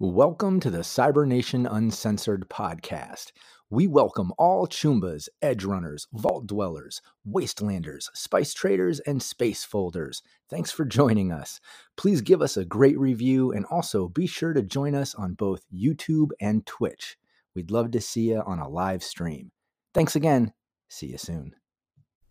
Welcome to the Cybernation Uncensored podcast. We welcome all Choombas, Edge Runners, Vault Dwellers, Wastelanders, Spice Traders, and Space Folders. Thanks for joining us. Please give us a great review and also be sure to join us on both YouTube and Twitch. We'd love to see you on a live stream. Thanks again. See you soon.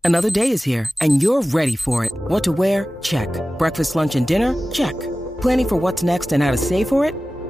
Another day is here and you're ready for it. What to wear? Check. Breakfast, lunch, and dinner? Check. Planning for what's next and how to save for it?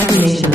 Cybernation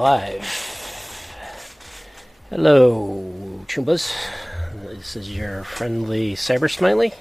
live. Hello, Choombas. This is your friendly Cyber Smiley.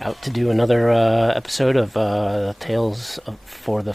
Out to do another uh, episode of uh, Tales of, for the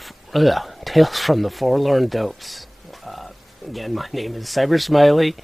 Tales from the Forlorn Dopes. Uh, again, my name is Cyber Smiley,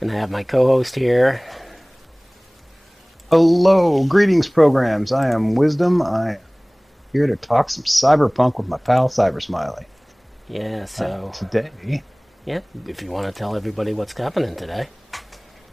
and I have my co-host here. Hello, greetings, programs. I am Wisdom. I am here to talk some cyberpunk with my pal Cyber Smiley. Yeah, so Uh, today, yeah, if you want to tell everybody what's happening today.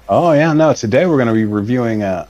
oh yeah, no, today we're going to be reviewing uh,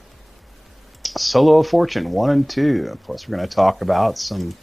Solo of Fortune one and two. Plus, we're going to talk about some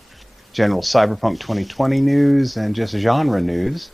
general Cyberpunk 2020 news and just genre news.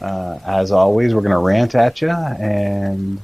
Uh, as always, we're going to rant at you and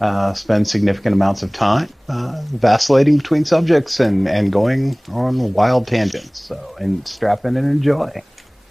uh, spend significant amounts of time uh, vacillating between subjects and, and going on wild tangents. So, and strap in and enjoy.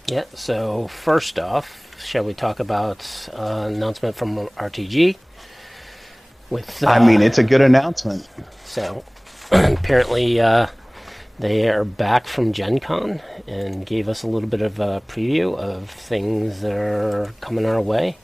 Yeah, so first off, shall we talk about uh, announcement from RTG? With uh, I mean, it's a good announcement. so apparently uh, they are back from Gen Con and gave us a little bit of a preview of things that are coming our way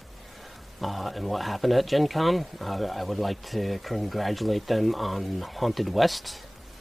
uh, and what happened at Gen Con. Uh, I would like to congratulate them on Haunted West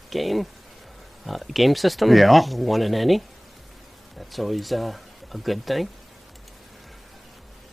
game uh, game system. Yeah. one in any. That's always uh, a good thing.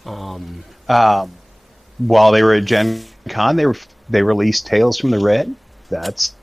Um, Um, while they were at Gen Con, they were they released Tales from the Red. That's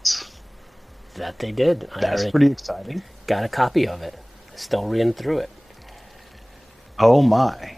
that they did. That's pretty exciting. got a copy of it. Still reading through it. Oh my!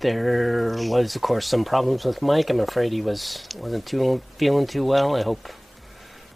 There was, of course, some problems with Mike. I'm afraid he was wasn't too feeling too well. I hope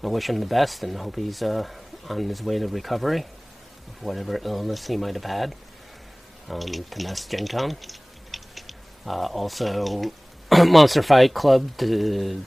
I wish him the best and I hope he's uh, on his way to recovery of whatever illness he might have had um, to mess Gen Con. Uh, also, Monster Fight Club to,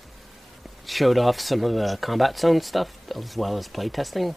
showed off some of the combat zone stuff as well as playtesting.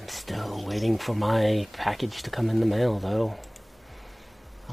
I'm still waiting for my package to come in the mail, though.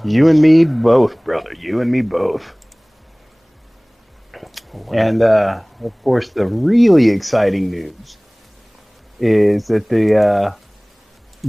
You and me both, brother. You and me both. What- And uh, of course, the really exciting news is that they uh,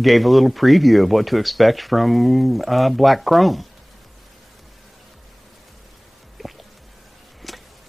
gave a little preview of what to expect from uh, Black Chrome.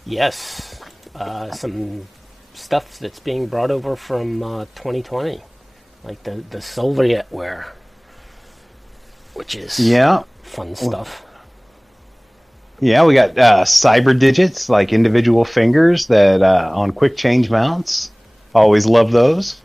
Yes, uh, some stuff that's being brought over from uh, 2020, like the the Sovietware, which is Yeah, fun stuff. Yeah, we got uh, cyber digits, like individual fingers that uh, on quick change mounts. Always love those.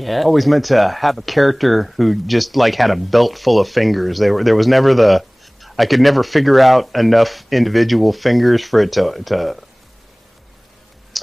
Yeah, Always meant to have a character who just like had a belt full of fingers. They were there was never the I could never figure out enough individual fingers for it to to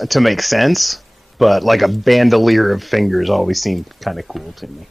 to make sense. but like a bandolier of fingers always seemed kind of cool to me.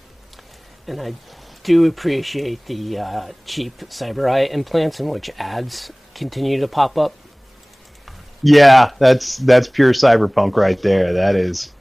And I do appreciate the uh, cheap cyber eye implants in which ads continue to pop up. Yeah, that's that's pure cyberpunk right there. That is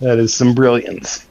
that is some brilliance.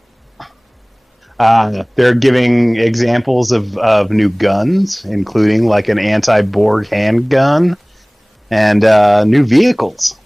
Uh, they're giving examples of, of new guns, including like an anti-Borg handgun and uh, new vehicles.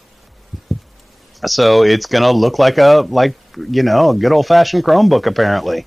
So it's gonna look like a like you know a good old fashioned Chromebook apparently.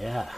Yeah.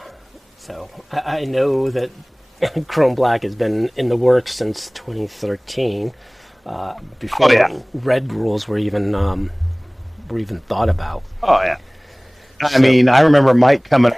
So I, I know that Chrome Black has been in the works since 2013, uh, before Oh, yeah. Red rules were even um, were even thought about. Oh yeah. I mean, I remember Mike coming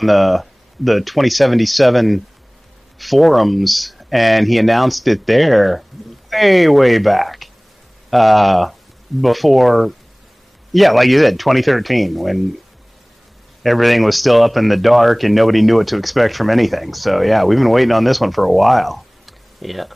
on the the 2077 forums, and he announced it there way way back uh, before. Yeah, like you said, 2013 when everything was still up in the dark and nobody knew what to expect from anything. So yeah, we've been waiting on this one for a while. Yeah.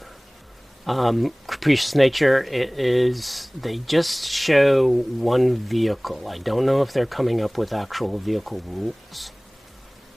Um, Capricious Nature it is. They just show one vehicle. I don't know if they're coming up with actual vehicle rules.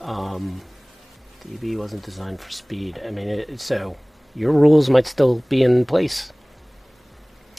Um, DB wasn't designed for speed. I mean, it, so your rules might still be in place.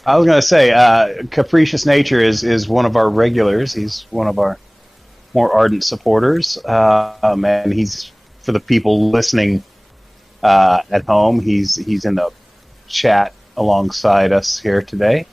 I was going to say, uh, Capricious Nature is, is one of our regulars. He's one of our more ardent supporters. Um, and he's, for the people listening uh, at home, he's, he's in the chat alongside us here today.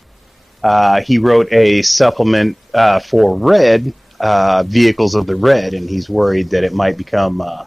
Uh, he wrote a supplement uh, for Red, uh, Vehicles of the Red, and he's worried that it might become uh,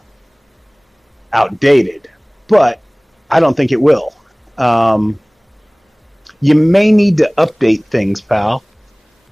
outdated. But I don't think it will. Um, you may need to update things, pal.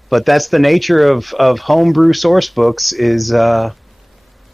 But that's the nature of, of homebrew source books is uh,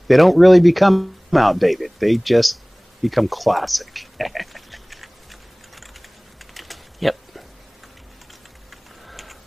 they don't really become outdated. They just become classic.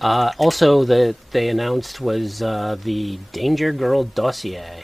Uh, also, that they announced was uh, the Danger Girl dossier,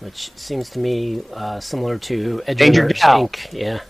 which seems to me uh, similar to Edge Danger Runners, Gal. Inc. Yeah.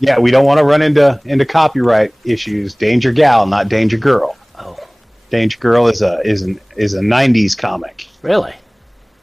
yeah, we don't want to run into into copyright issues. Danger Gal, not Danger Girl. Oh, Danger Girl is a is an is a '90s comic. really?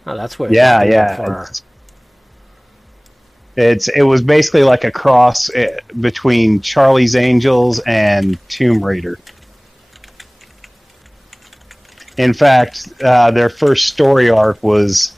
Oh, that's where. Yeah, it's yeah. far. It's, it's it was basically like a cross eh, between Charlie's Angels and Tomb Raider. In fact, uh, their first story arc was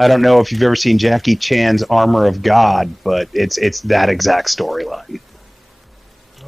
I don't know if you've ever seen Jackie Chan's Armor of God, but it's it's that exact storyline.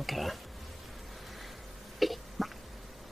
Okay.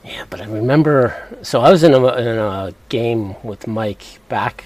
Yeah, but I remember. So I was in a, in a game with Mike back,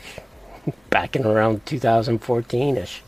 back in around 2014 ish,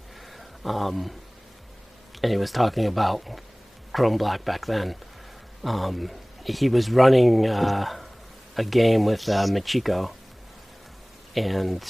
um, and he was talking about Chrome Black back then. Um, he was running uh, a game with uh, Michiko, and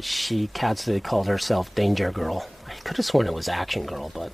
she casually called herself Danger Girl. I could have sworn it was Action Girl, but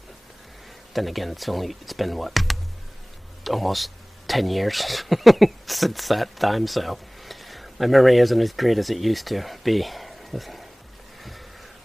then again, it's only it's been what almost ten years since that time, so my memory isn't as great as it used to be.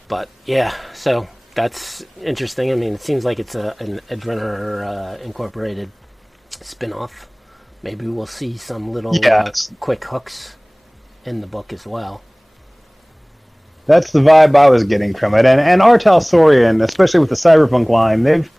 But yeah, so that's interesting. I mean, it seems like it's a an Edge uh, Incorporated spin-off. Maybe we'll see some little Yeah, uh, quick hooks in the book as well. That's the vibe I was getting from it. And and R. Talsorian, especially with the Cyberpunk line, they've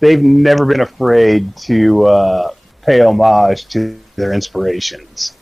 they've never been afraid to uh, pay homage to their inspirations.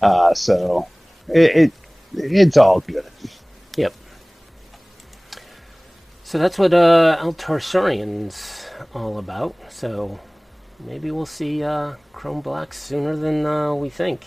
Uh, so it, it it's all good. Yep. So that's what uh, R. Talsorian's all about. So maybe we'll see uh, Chrome Black sooner than uh, we think.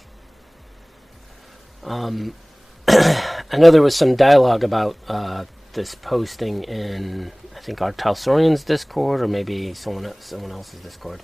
Um, I know there was some dialogue about uh, this posting in, I think, R. Talsorian's Discord or maybe someone someone else's Discord,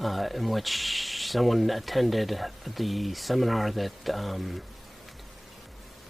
uh, in which someone attended the seminar that um,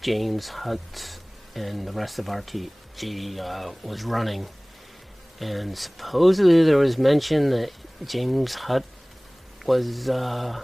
James Hunt and the rest of RTG uh, was running, and supposedly there was mention that James Hunt was uh,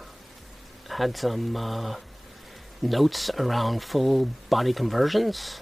had some uh, notes around full body conversions.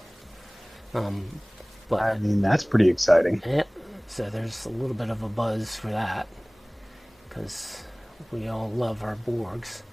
Um, but I mean, that's pretty exciting. yeah, so there's a little bit of a buzz for that because we all love our Borgs.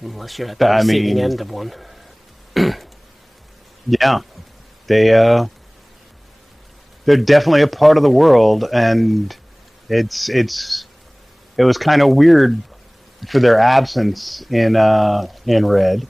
Unless you're at the I receiving mean- end of one. Yeah, they uh, they're definitely a part of the world, and it's it's it was kind of weird for their absence in uh in Red.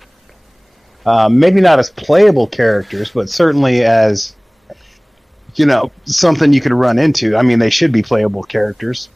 Uh, maybe not as playable characters, but certainly as you know something you could run into. I mean, they should be playable characters,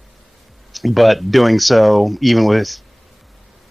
but doing so, even with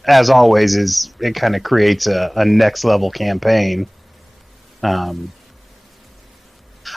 as always, is it kind of creates a, a next level campaign. Um,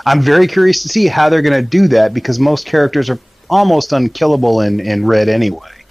I'm very curious to see how they're going to do that because most characters are almost unkillable in, in Red anyway.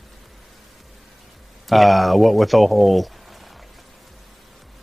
Uh, what with the whole.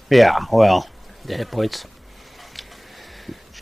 Yeah, well, The hit points.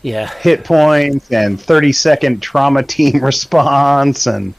Yeah, hit points and 30 second trauma team response and.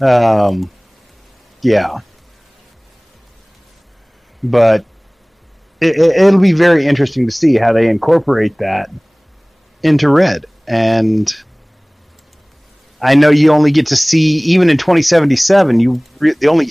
Um, yeah. But it, it, it'll be very interesting to see how they incorporate that into Red. And I know you only get to see, even in 2077, you re- the only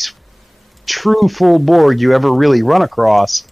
true full Borg you ever really run across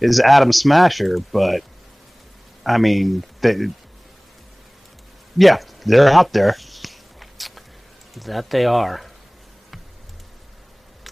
is Adam Smasher. But I mean, they, yeah, they're out there. that they are.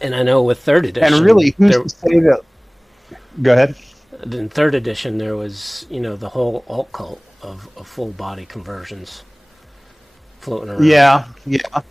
And I know with third edition, And really, who's there, to say that? Go ahead. in third edition there was you know the whole alt cult of, of full body conversions floating around. Yeah, yeah.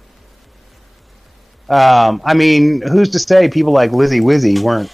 Um, I mean, who's to say people like Lizzy Wizzy weren't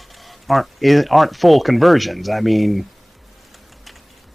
aren't aren't full conversions? I mean,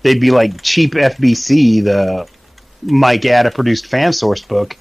they'd be like cheap FBC, the Mike Ada produced fan source book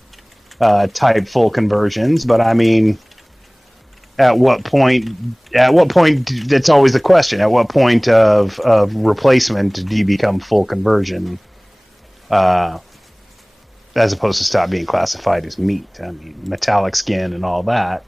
uh, type full conversions. But I mean, at what point? At what point? That's always the question. At what point of of replacement do you become full conversion? Uh, as opposed to stop being classified as meat. I mean, metallic skin and all that.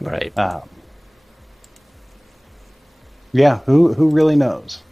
right. Um, yeah, who who really knows?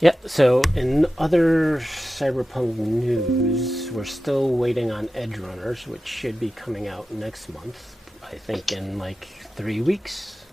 Yeah, so in other cyberpunk news, we're still waiting on Edge Runners, which should be coming out next month. I think in like three weeks.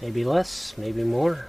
Maybe less, maybe more.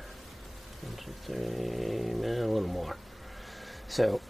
One, two, three, a little more. So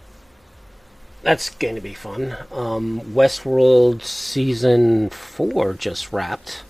that's going to be fun. Um, Westworld season four just wrapped.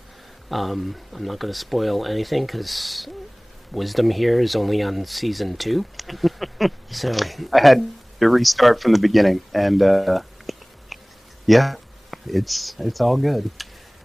Um, I'm not going to spoil anything because Wisdom here is only on season two. so I had to restart from the beginning, and uh, yeah, it's it's all good.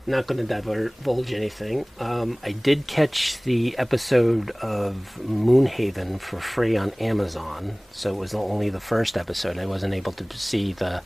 Not going to divulge anything. Um, I did catch the episode of Moonhaven for free on Amazon, so it was only the first episode. I wasn't able to see the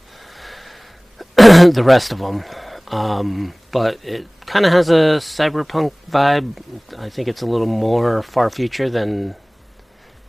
the rest of them, um, but it kind of has a cyberpunk vibe. I think it's a little more far future than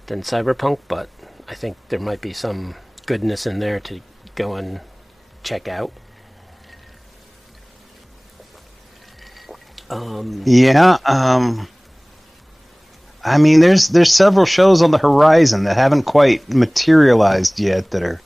than cyberpunk, but I think there might be some goodness in there to go and check out. Um, Yeah, um, I mean, there's there's several shows on the horizon that haven't quite materialized yet that are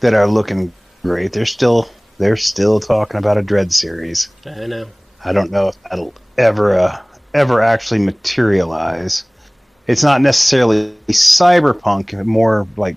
that are looking great. They're still they're still talking about a Dredd series. I know. I don't know if that'll ever uh, ever actually materialize. It's not necessarily cyberpunk, more like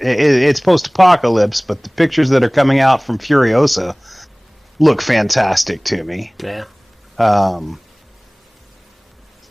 it's post-apocalypse. But the pictures that are coming out from Furiosa look fantastic to me. Yeah. Um,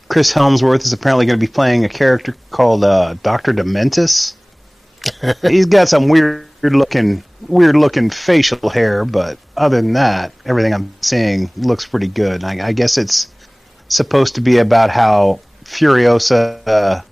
Chris Hemsworth is apparently going to be playing a character called uh, Doctor Dementus. He's got some weird looking, weird looking facial hair, but other than that, everything I'm seeing looks pretty good. I, I guess it's supposed to be about how Furiosa, uh,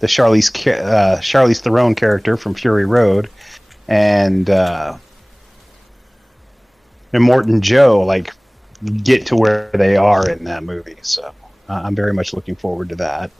the Charlize uh, Charlize Theron character from Fury Road, and uh, and Morton Joe like get to where they are in that movie. So uh, I'm very much looking forward to that.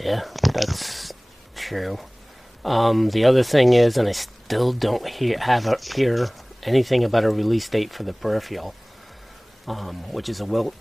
Yeah, that's true. Um, the other thing is, and I still don't hear have a, hear anything about a release date for the peripheral, um, which is a well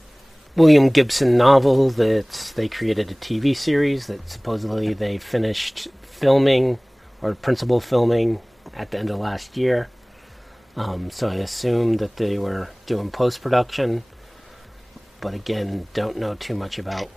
William Gibson novel that they created a TV series that supposedly they finished filming or principal filming at the end of last year. Um, so I assume that they were doing post production, but again, don't know too much about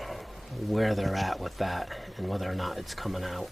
where they're at with that and whether or not it's coming out,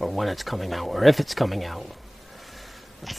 or when it's coming out, or if it's coming out.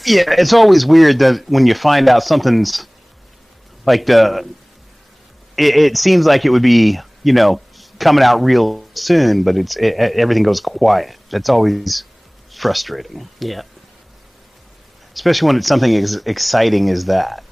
Yeah, it's always weird that when you find out something's like the, it, it seems like it would be you know coming out real soon, but it's it, everything goes quiet. That's always frustrating, Yeah. especially when it's something as exciting as that.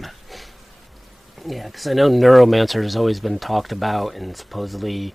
Yeah, because I know Neuromancer has always been talked about and supposedly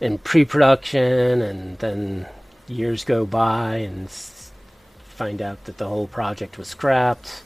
in pre-production, and then years go by and find out that the whole project was scrapped.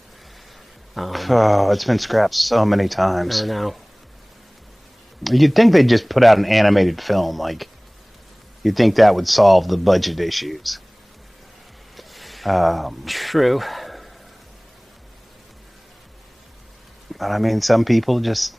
Um, Oh, it's been scrapped so many times. don't know. You'd think they'd just put out an animated film, like you'd think that would solve the budget issues. Um, True. but I mean, some people just,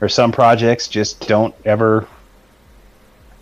or some projects just don't ever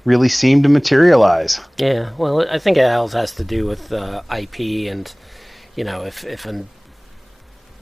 really seem to materialize. Yeah. Well, I think it also has to do with uh, IP and you know if if an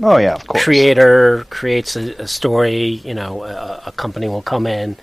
Oh yeah, of course. creator creates a, a story, you know, a, a company will come in,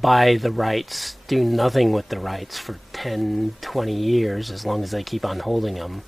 buy the rights, do nothing with the rights for 10, 20 years, as long as they keep on holding them.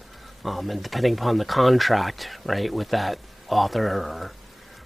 Um, and depending upon the contract, right, with that author or,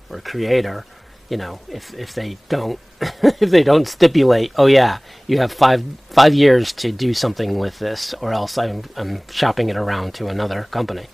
or creator, you know, if, if they don't, if they don't stipulate, oh yeah, you have five, five years to do something with this, or else I'm, I'm shopping it around to another company.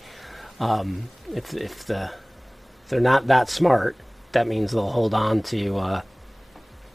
Um, if, if the, if they're not that smart, that means they'll hold on to uh,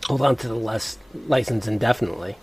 hold on to the less license indefinitely.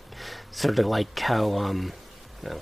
Sort of like how um, you know,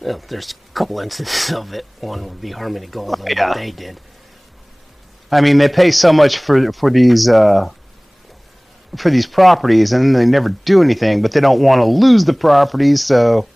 you know, there's a couple instances of it. One would be Harmony Gold, and Yeah. what they did. I mean, they pay so much for for these uh, for these properties, and they never do anything. But they don't want to lose the properties, so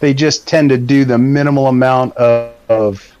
they just tend to do the minimal amount of, of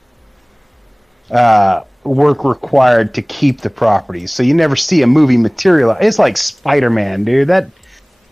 uh, work required to keep the properties. So you never see a movie materialize. It's like Spider Man, dude. That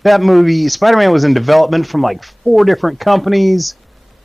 that movie, Spider Man, was in development from like four different companies.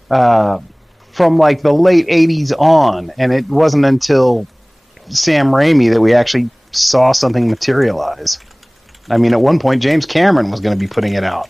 Uh, from like the late 80s on and it wasn't until Sam Raimi that we actually saw something materialize. I mean, at one point, James Cameron was going to be putting it out.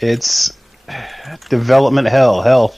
It's development hell. Hell.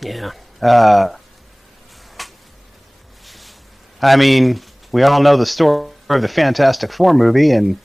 Yeah, Uh, I mean, we all know the story of the Fantastic Four movie, and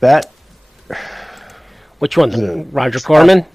that which one? The- Roger Corman.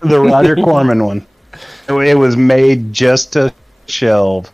the Roger Corman one. It, was made just to shelve.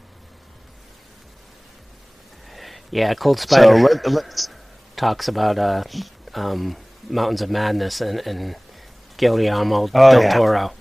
Yeah, Cold So Spider let, let's talks about uh, um, Mountains of Madness and, and Guillermo Oh, del yeah. Toro.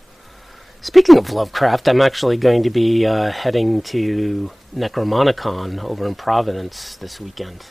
Speaking of Lovecraft, I'm actually going to be uh, heading to NecronomiCon over in Providence this weekend.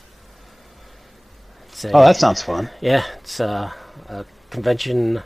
A- Oh, that sounds fun. yeah, it's a, a convention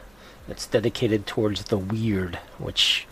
that's dedicated towards the weird, which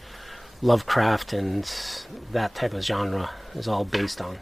Lovecraft and that type of genre is all based on.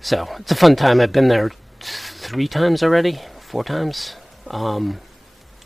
So it's a fun time. I've been there three times already, four times. Um,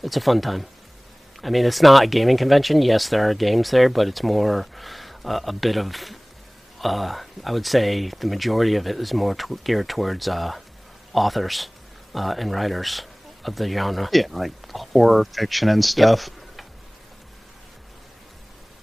it's a fun time. I mean, it's not a gaming convention. Yes, there are games there, but it's more uh, a bit of. Uh, I would say the majority of it is more t- geared towards uh, authors uh, and writers of the genre. Yeah, like horror fiction and stuff.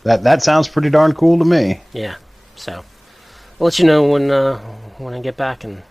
That that sounds pretty darn cool to me. Yeah. So I'll let you know when uh, when I get back, and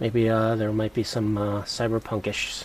maybe uh, there might be some uh, cyberpunkish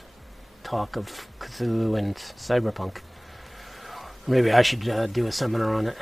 talk of Cthulhu and cyberpunk. Maybe I should uh, do a seminar on it.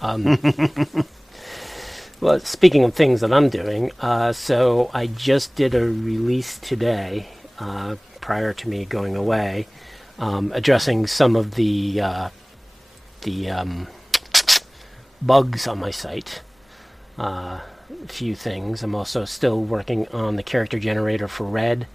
Um, well, speaking of things that I'm doing, uh, so I just did a release today, uh, prior to me going away, um, addressing some of the uh, the um, bugs on my site. Uh, a few things. I'm also still working on the character generator for Red.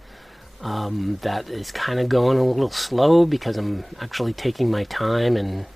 Um, that is kind of going a little slow because I'm actually taking my time and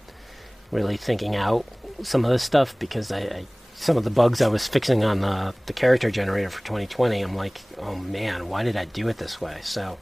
really thinking out some of this stuff because I, I some of the bugs I was fixing on the, the character generator for 2020, I'm like, oh man, why did I do it this way? So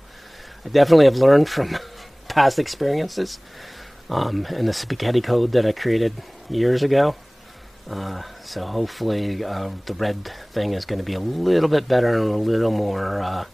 I definitely have learned from past experiences um, and the spaghetti code that I created years ago. Uh, so hopefully uh, the red thing is going to be a little bit better and a little more, uh,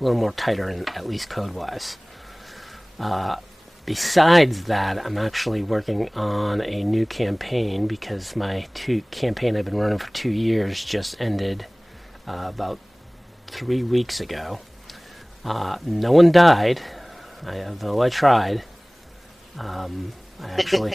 a little more tighter, in, at least code-wise. Uh, besides that, I'm actually working on a new campaign because my two campaign I've been running for two years just ended uh, about three weeks ago. Uh, no one died, I, although I tried. Um, I actually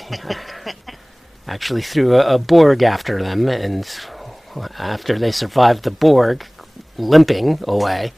actually threw a, a Borg after them, and after they survived the Borg, limping away,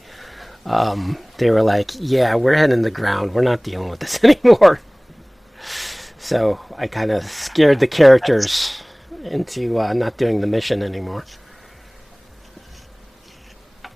um, they were like, "Yeah, we're heading the ground. We're not dealing with this anymore." So I kind of scared the characters into uh, not doing the mission anymore.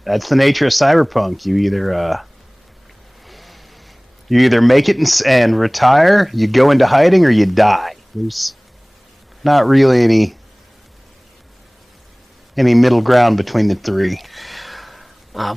That's the nature of cyberpunk. You either uh, you either make it and, and retire, you go into hiding, or you die. There's not really any any middle ground between the three. Uh,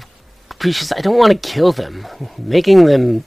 Precious, I don't want to kill them. Making them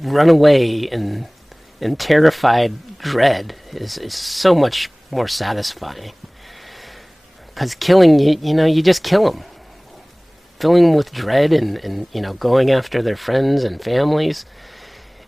run away in in terrified dread is, is so much more satisfying. Because killing, you, you know, you just kill them. Filling them with dread and, and, you know, going after their friends and families,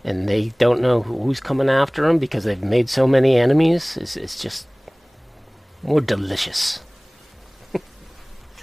and they don't know who's coming after them because they've made so many enemies, is, is just more delicious.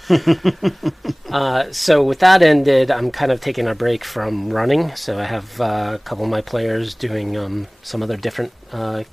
uh, so with that ended, I'm kind of taking a break from running. So I have uh, a couple of my players doing um, some other different uh,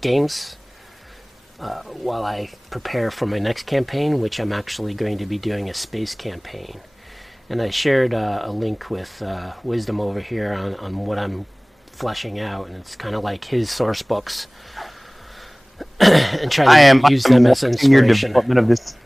games uh, while I prepare for my next campaign, which I'm actually going to be doing a space campaign. And I shared uh, a link with uh, Wisdom over here on, on what I'm fleshing out, and it's kind of like his source books. and trying to am use them as watching your development of this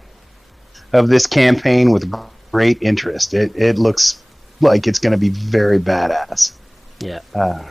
of this campaign with great interest. It it looks like it's going to be very badass. Yeah. Uh,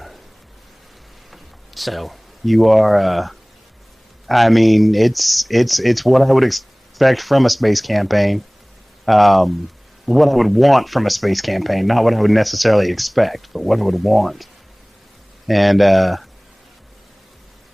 So you are, uh, I mean, it's it's it's what I would expect from a space campaign. Um, what I would want from a space campaign, not what I would necessarily expect, but what I would want. And uh,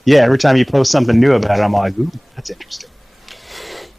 yeah, every time you post something new about it, I'm like, ooh, that's interesting.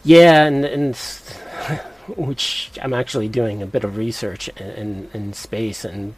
Yeah, and, and which I'm actually doing a bit of research in, in, in space, and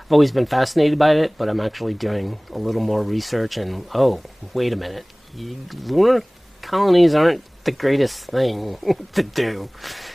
I've always been fascinated by it, but I'm actually doing a little more research. And oh, wait a minute, you, lunar colonies aren't the greatest thing to do,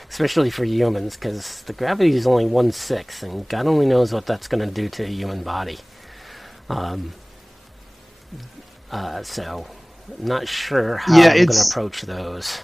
especially for humans, because the gravity is only one sixth, and God only knows what that's going to do to a human body. Um, uh, so, not sure how Yeah, I'm going to approach those.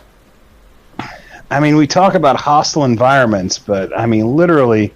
I mean, we talk about hostile environments, but I mean, literally,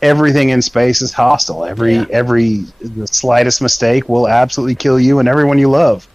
everything in space is hostile. Every Yeah. every the slightest mistake will absolutely kill you and everyone you love.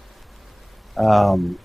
Um,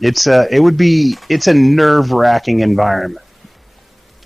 it's a it would be it's a nerve wracking environment.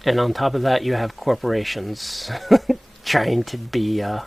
And on top of that, you have corporations trying to be uh,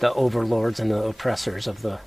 the overlords and the oppressors of the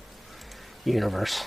universe.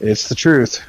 It's the truth.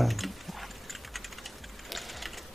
Uh,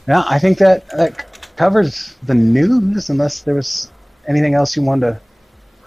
yeah, I think that that covers the news. Unless there was anything else you wanted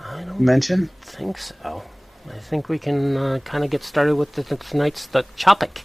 I to don't mention. think so. I think we can uh, kind of get started with the, tonight's the topic,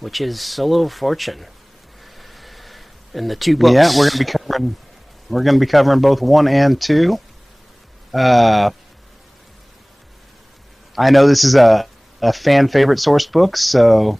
which is Solo Fortune. And the two books. Yeah, we're gonna be covering we're gonna be covering both one and two. Uh, I know this is a, a fan favorite source book, so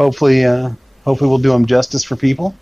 hopefully uh, hopefully we'll do them justice for people.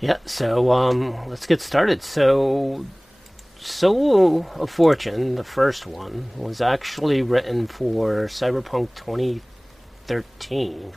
Yeah, so um, let's get started. So, Solo of Fortune, the first one, was actually written for Cyberpunk 2013.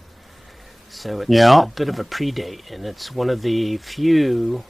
So it's Yeah. a bit of a predate, and it's one of the few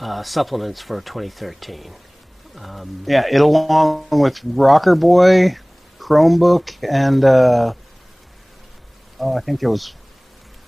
uh, supplements for 2013. Um, Yeah, it along with Rocker Boy, Chromebook, and uh, oh, I think there was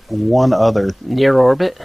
one other Near Orbit.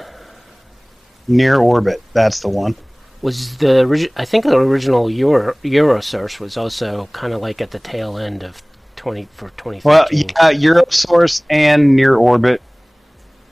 near orbit. That's the one. Was the origi- I think the original Euro Eurosource was also kind of like at the tail end of twenty for twenty. Well, yeah, Eurosource and Near Orbit.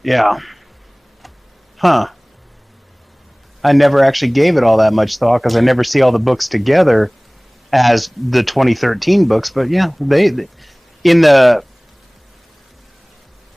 Yeah. Huh. I never actually gave it all that much thought because I never see all the books together as the 2013 books. But yeah, they in the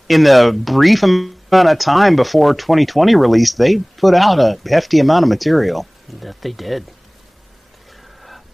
in the brief amount of time before 2020 release, they put out a hefty amount of material. That they did.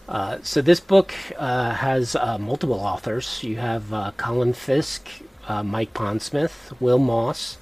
Uh, so this book uh, has uh, multiple authors. You have uh, Colin Fisk, uh, Mike Pondsmith, Will Moss,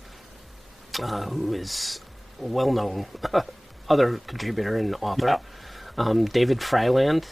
uh, who is a well-known other contributor and author. Yeah. Um, David Friedland,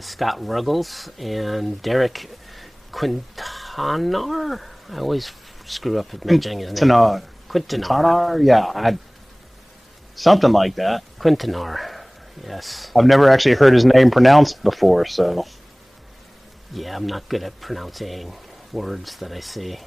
Scott Ruggels, and Derek Quintanar. I always screw up with mentioning his name. Tanar. Quintanar. Tanar? Yeah, I, something like that. Quintanar. Yes. I've never actually heard his name pronounced before, so Yeah, I'm not good at pronouncing words that I see. I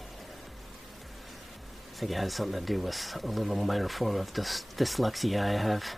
think it has something to do with a little minor form of dys- dyslexia I have.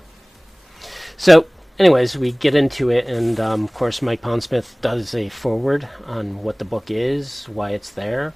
So, anyways, we get into it, and um, of course, Mike Pondsmith does a forward on what the book is, why it's there.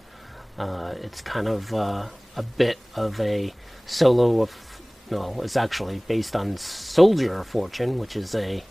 Uh, it's kind of uh, a bit of a solo of. No, it's actually based on Soldier of Fortune, which is a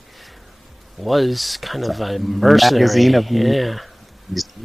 was kind of a mercenary. magazine of- yeah.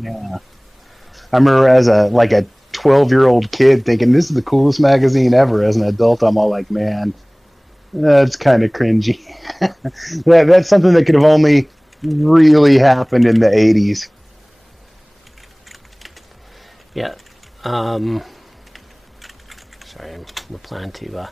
yeah. I remember as a like a 12 year old kid thinking this is the coolest magazine ever. As an adult, I'm all like, man, that's kind of cringy. that, that's something that could have only really happened in the 80s. Yeah. Um, sorry, I'm replying to uh,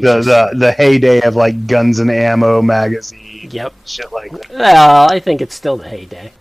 The, the the heyday of like Guns and Ammo magazine, Yep. shit like that. Well, I think it's still the heyday,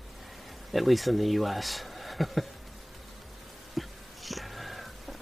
at least in the U.S.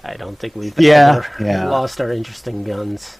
I don't think we've Yeah, ever yeah. lost our interest in guns.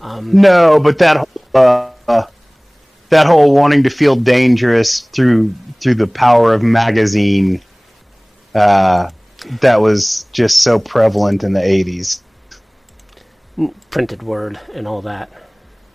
Um, No, but that whole, uh, uh, that whole wanting to feel dangerous through through the power of magazine, uh, that was just so prevalent in the eighties. printed word and all that.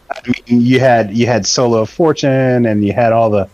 I mean, you had you had Solo of Fortune, and you had all the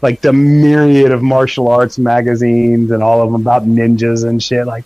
like the myriad of martial arts magazines, and all of them about ninjas and shit. Like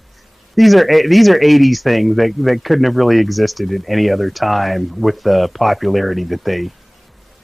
these are these are eighties things that that couldn't have really existed at any other time with the popularity that they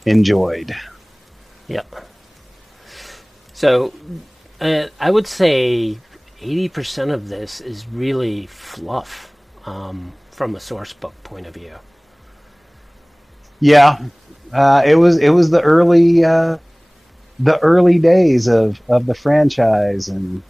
enjoyed. Yep. So, uh, I would say 80% of this is really fluff um, from a source book point of view. Yeah, uh, it was it was the early uh, the early days of of the franchise, and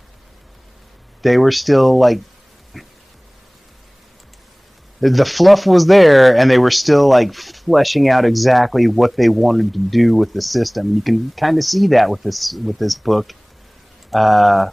they were still like the fluff was there, and they were still like fleshing out exactly what they wanted to do with the system. You can kind of see that with this with this book. Uh,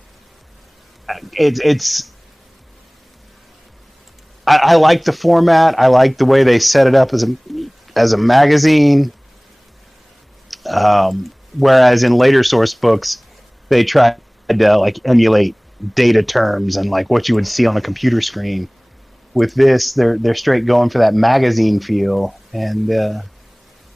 it's it's I, I like the format. I like the way they set it up as a as a magazine. Um, whereas in later source books, they tried to like emulate data terms and like what you would see on a computer screen. With this, they're they're straight going for that magazine feel, and uh,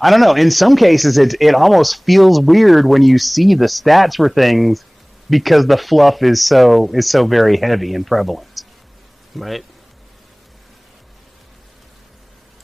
I don't know. In some cases, it it almost feels weird when you see the stats for things because the fluff is so is so very heavy and prevalent. Right?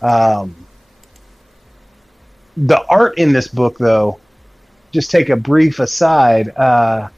Um, the art in this book, though, just take a brief aside. Uh,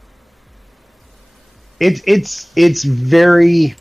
it's it's it's very.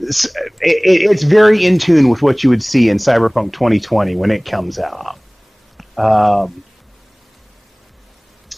It's, it, it's very in tune with what you would see in Cyberpunk 2020 when it comes out. Um,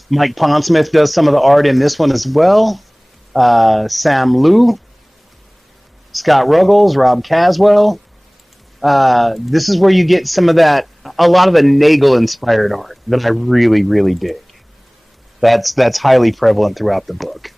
Mike Pondsmith does some of the art in this one as well. Uh, Sam Liu, Scott Ruggels, Rob Caswell. Uh, this is where you get some of that, a lot of the Nagel inspired art that I really, really dig. That's that's highly prevalent throughout the book.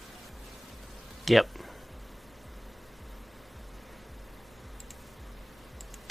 Yep.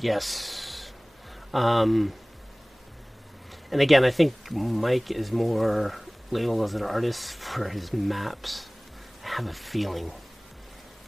Yes. Um, and again, I think Mike is more labeled as an artist for his maps. I have a feeling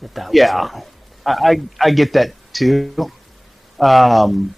that that was Yeah. I, I I get that too. Um,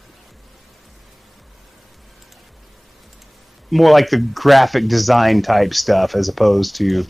more like the graphic design type stuff as opposed to.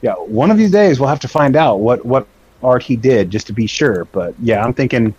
Yeah, one of these days we'll have to find out what what art he did just to be sure. But yeah, I'm thinking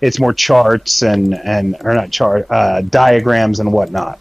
it's more charts and and or not chart uh, diagrams and whatnot.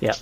Yep.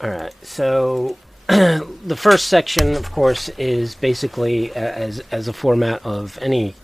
All right. So the first section, of course, is basically as as a format of any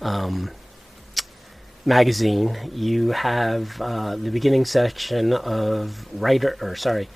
um, magazine. You have uh, the beginning section of writer, or sorry,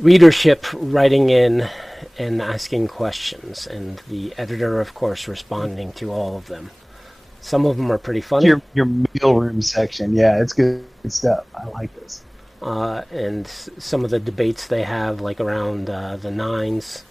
readership writing in and asking questions, and the editor, of course, responding to all of them. Some of them are pretty funny. Your your mailroom section, yeah, it's good, good stuff. I like this. uh, and some of the debates they have, like around uh, the nines,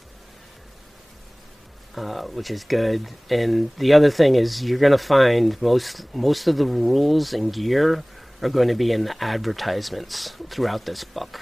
uh, which is good. And the other thing is, you're going to find most most of the rules and gear are going to be in the advertisements throughout this book.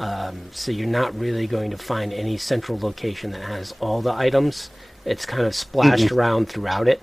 Um, so you're not really going to find any central location that has all the items. It's kind of splashed around throughout it.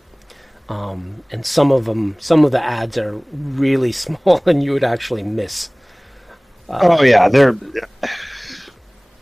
Um, and some of them, some of the ads are really small, and you would actually miss oh yeah, they're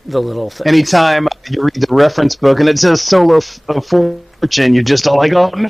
the little thing. anytime you read the reference book and it says solo f- of fortune, you're just all like, oh no,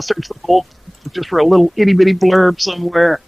search the whole just for a little itty bitty blurb somewhere.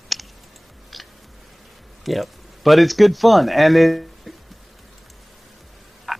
Yep. But it's good fun, and it.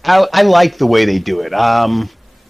I, I like the way they do it. Um,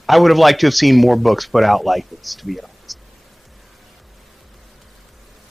I would have liked to have seen more books put out like this, to be honest.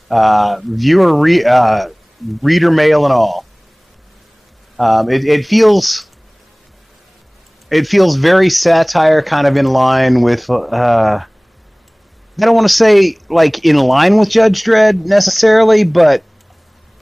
Uh, viewer re- uh, reader mail and all. Um, it, it feels it feels very satire, kind of in line with. Uh, I don't want to say like in line with Judge Dredd necessarily, but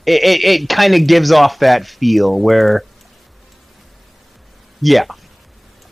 it, it, it kind of gives off that feel where, yeah,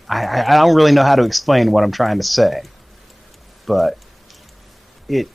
I, I I don't really know how to explain what I'm trying to say, but it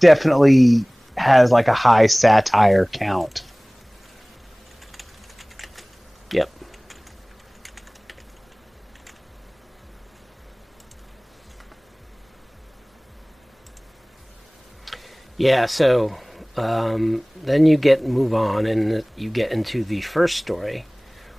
definitely has like a high satire count. Yep. Yeah, so um, then you get move on and you get into the first story,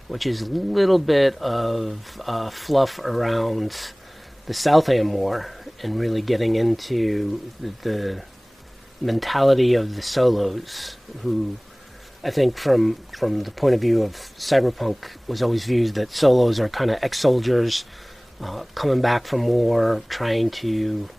which is a little bit of uh, fluff around the Southam War and really getting into the, the mentality of the solos who I think from from the point of view of cyberpunk was always viewed that solos are kind of ex-soldiers uh, coming back from war, trying to,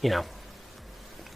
you know,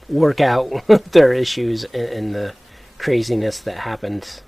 work out their issues and, and the craziness that happened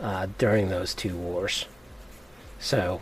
uh, during those two wars. So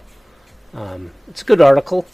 um, it's a good article.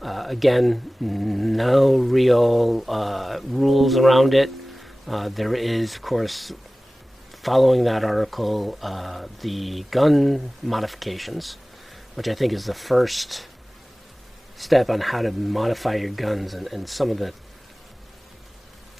Uh, again, no real uh, rules around it. Uh, there is, of course, following that article, uh, the gun modifications, which I think is the first step on how to modify your guns and, and some of the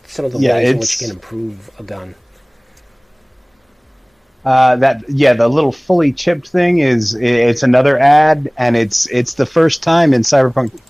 some of the Yeah, ways in which you can improve a gun. Uh, that yeah, the little fully chipped thing is it's another ad, and it's it's the first time in Cyberpunk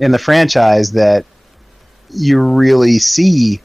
in the franchise that you really see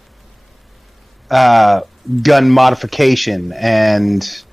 uh, gun modification and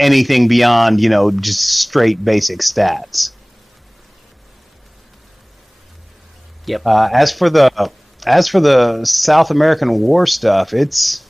anything beyond you know just straight basic stats. Yep. Uh, as for the as for the South American War stuff, it's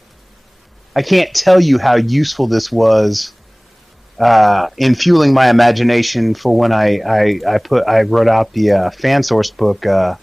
I can't tell you how useful this was uh, in fueling my imagination for when I, I, I put I wrote out the uh, fan source book uh,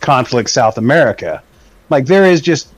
conflict South America. Like there is just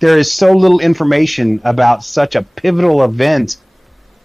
there is so little information about such a pivotal event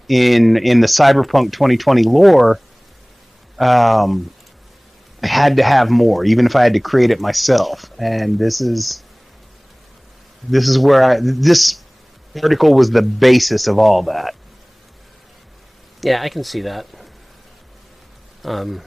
in in the Cyberpunk 2020 lore. Um, I had to have more, even if I had to create it myself. And this is this is where I this article was the basis of all that. Yeah, I can see that. Um,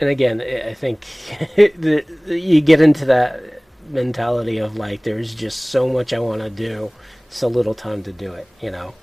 and again, I think the- you get into that mentality of like there's just so much I want to do, so little time to do it, you know.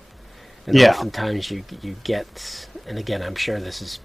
And Yeah. oftentimes you you get, and again, I'm sure this is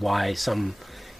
why some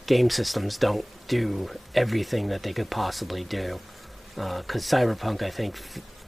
game systems don't do everything that they could possibly do. Because Cyberpunk, I think,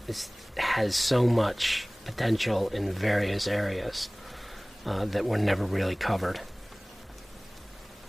is, has so much potential in various areas uh, that were never really covered.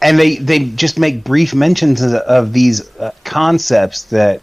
and they they just make brief mentions of, of these uh, concepts that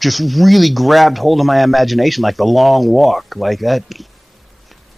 just really grabbed hold of my imagination like the long walk like that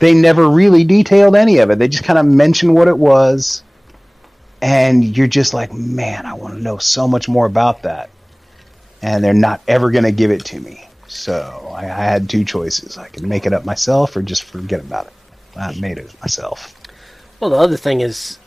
they never really detailed any of it. They just kind of mentioned what it was. And you're just like man i want to know so much more about that. And they're not ever going to give it to me. So I, I had two choices. I could make it up myself or just forget about it. I made it myself. Well, the other thing is,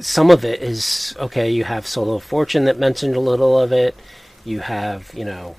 some of it is okay. You have Solo Fortune that mentioned a little of it. You have, you know,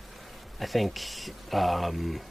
I think um,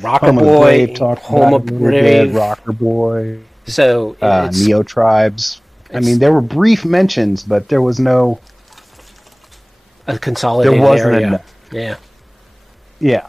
Rocker Home Boy, Brave talked Home of it a little bit, Rocker Boy, So uh, it's, Neo Tribes. I mean, there were brief mentions, but there was no. a consolidated There wasn't area. enough. Yeah. Yeah,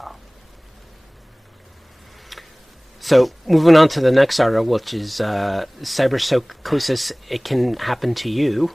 So moving on to the next article, which is uh, cyberpsychosis. It can happen to you,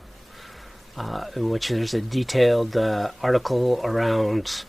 uh, in which there's a detailed uh, article around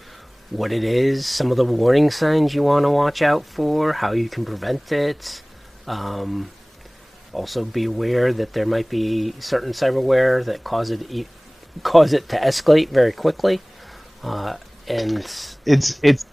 what it is, some of the warning signs you want to watch out for, how you can prevent it. Um, also, be aware that there might be certain cyberware that cause it e- cause it to escalate very quickly, uh, and it's it's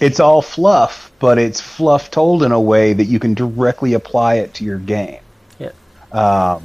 it's all fluff, but it's fluff told in a way that you can directly apply it to your game. yeah, Um,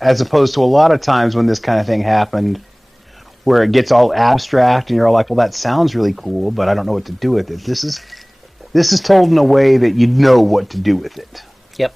as opposed to a lot of times when this kind of thing happened, where it gets all abstract and you're all like, "Well, that sounds really cool, but I don't know what to do with it." This is this is told in a way that you know what to do with it. Yep.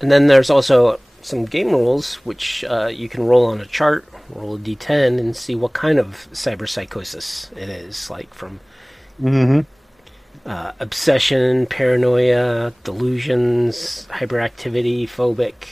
And then there's also some game rules, which uh, you can roll on a chart, roll a d10, and see what kind of cyberpsychosis it is. Like from Mm-hmm. uh, obsession, paranoia, delusions, hyperactivity, phobic,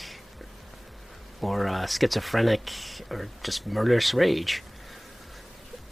or uh, schizophrenic, or just murderous rage.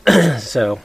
so,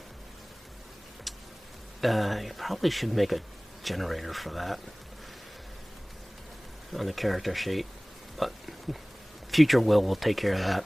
uh, you probably should make a generator for that on the character sheet, but future will will take care of that.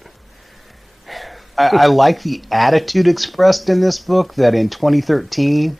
I, I like the attitude expressed in this book that in 2013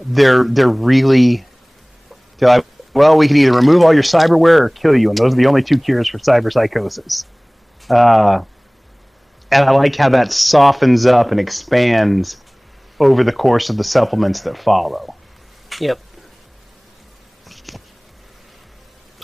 they're they're really they're well, we can either remove all your cyberware or kill you, and those are the only two cures for cyber psychosis. Uh, and I like how that softens up and expands over the course of the supplements that follow. Yep.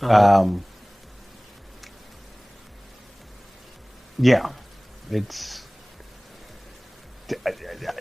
Uh, Um, yeah, it's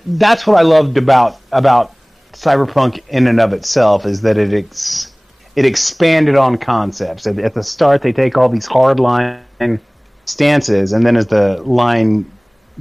that's what I loved about about Cyberpunk in and of itself is that it ex, it expanded on concepts. At, at the start, they take all these hard line stances, and then as the line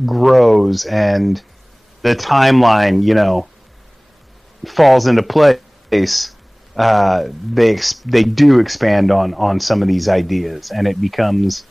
grows and the timeline, you know, falls into place, uh, they ex- they do expand on on some of these ideas, and it becomes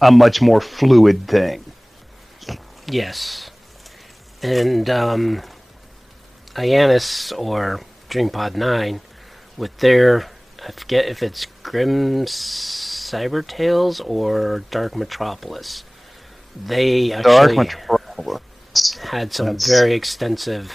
a much more fluid thing. Yes. And um, Ianus or DreamPod 9, with their, I forget if it's Grim Cyber Tales or Dark Metropolis, they actually Metropolis. had some That's- very extensive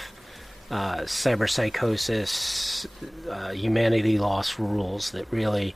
uh, cyber psychosis, uh, humanity loss rules that really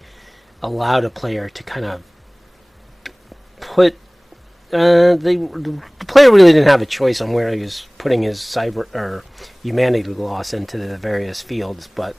allowed a player to kind of put. Uh, they, the player really didn't have a choice on where he was putting his cyber or humanity loss into the various fields, but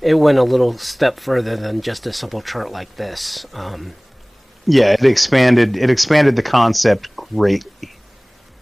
it went a little step further than just a simple chart like this. Um, Yeah, it expanded it expanded the concept greatly.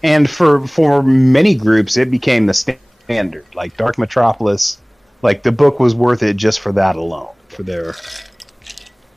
And for for many groups it became the standard. Like Dark Metropolis, like the book was worth it just for that alone, for their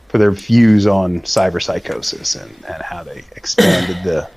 for their views on cyber psychosis and, and how they expanded the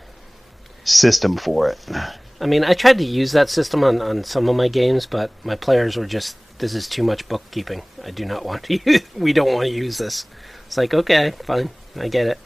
system for it. I mean, I tried to use that system on, on some of my games, but my players were just, this is too much bookkeeping. I do not want to use, we don't want to use this. It's like, okay, fine, I get it.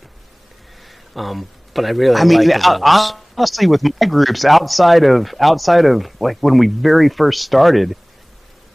Um, but I really I mean, like rules. honestly, with my groups outside of outside of like when we very first started,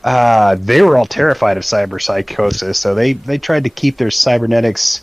uh, they were all terrified of cyber psychosis, so they they tried to keep their cybernetics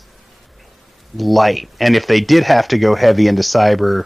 light. And if they did have to go heavy into cyber,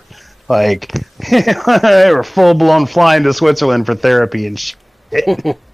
like they were full blown flying to Switzerland for therapy and shit.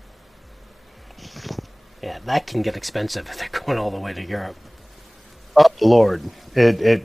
Yeah, that can get expensive if they're going all the way to Europe. Oh Lord, it it.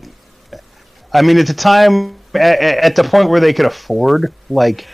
I mean, at the time, at, at the point where they could afford like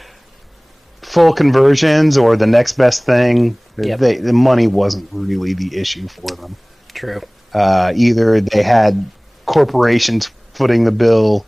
full conversions or the next best thing, Yep. they, the money wasn't really the issue for them. True. Uh, either they had corporations footing the bill,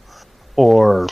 or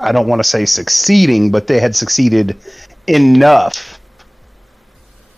I don't want to say succeeding, but they had succeeded enough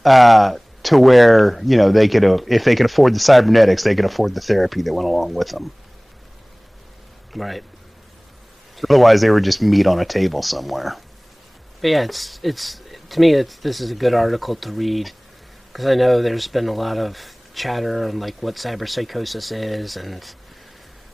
uh, to where you know they could, uh, if they could afford the cybernetics, they could afford the therapy that went along with them. Right. Otherwise, they were just meat on a table somewhere. But yeah, it's it's to me it's this is a good article to read because I know there's been a lot of chatter on like what cyberpsychosis is and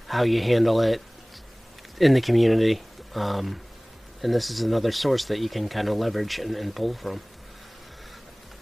how you handle it in the community. Um, and this is another source that you can kind of leverage and, and pull from.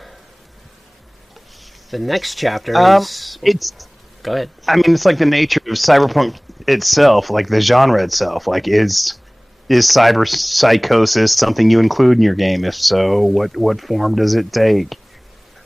the next chapter Um, is It's go ahead. I mean, it's like the nature of cyberpunk itself, like the genre itself. Like, is is cyber psychosis something you include in your game? If so, what what form does it take?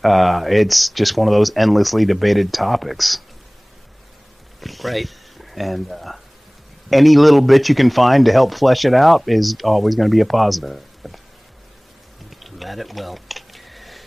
Uh, it's just one of those endlessly debated topics, Right. and uh, any little bit you can find to help flesh it out is always going to be a positive. That it will.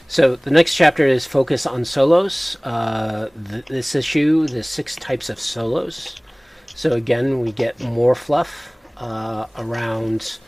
So the next chapter is focus on solos. Uh, th- this issue, the six types of solos. So again, we get more fluff uh, around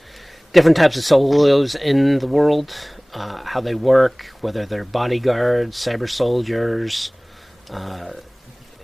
different types of solos in the world, uh, how they work, whether they're bodyguards, cyber soldiers, uh,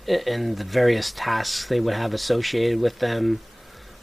and the various tasks they would have associated with them.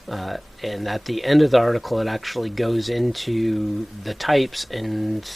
Uh, and at the end of the article, it actually goes into the types and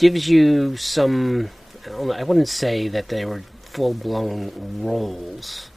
gives you some. I, know, I wouldn't say that they were full blown roles,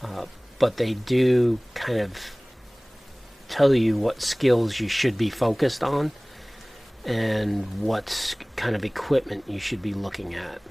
uh, but they do kind of tell you what skills you should be focused on and what kind of equipment you should be looking at.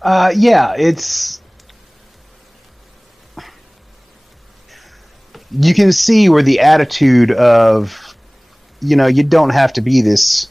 Uh, yeah, it's. You can see where the attitude of, you know, you don't have to be this.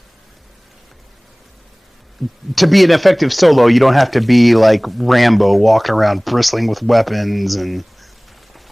To be an effective solo, you don't have to be like Rambo walking around bristling with weapons and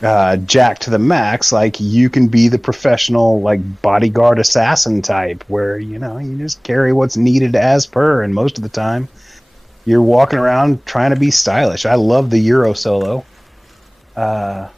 uh, Jack to the max. Like you can be the professional, like bodyguard assassin type, where you know you just carry what's needed as per, and most of the time you're walking around trying to be stylish. I love the Euro solo. Uh,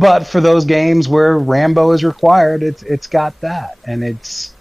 but for those games where Rambo is required, it's it's got that, and it's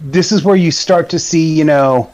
this is where you start to see, you know,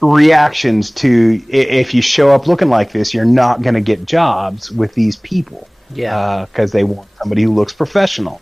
reactions to if you show up looking like this, you're not going to get jobs with these people Yeah. because they want somebody who looks professional.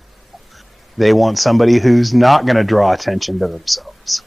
They want somebody who's not going to draw attention to themselves.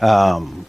Um,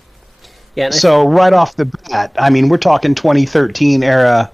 yeah. So right off the bat, I mean, we're talking 2013 era,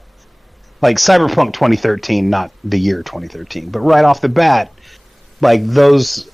like Cyberpunk 2013, not the year 2013, but right off the bat, like those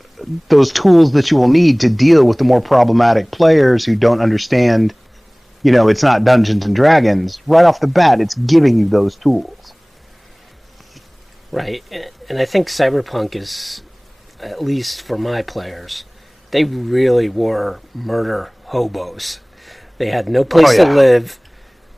those tools that you will need to deal with the more problematic players who don't understand, you know, it's not Dungeons and Dragons. Right off the bat, it's giving you those tools. Right, and I think Cyberpunk is, at least for my players, they really were murder hobos. They had no place Oh, yeah. to live.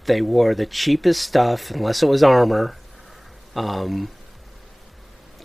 They wore the cheapest stuff, unless it was armor. Um,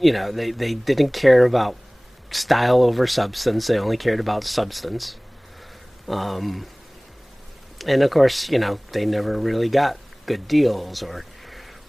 you know, they, they didn't care about style over substance. They only cared about substance. Um, and of course, you know, they never really got good deals or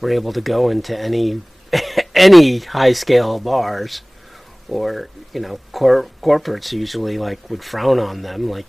were able to go into any any high scale bars or you know cor- corporates usually like would frown on them like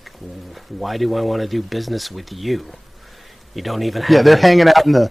why do i want to do business with you you don't even have Yeah, they're a- hanging out in the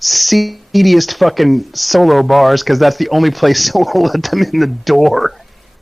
seediest fucking solo bars because that's the only place that will let them in the door.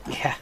yeah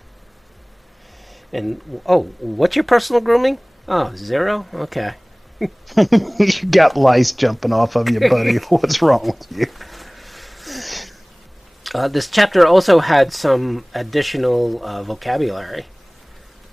and oh what's your personal grooming Oh, zero? Okay. you got lice jumping off of you, buddy. What's wrong with you? Uh, this chapter also had some additional uh, vocabulary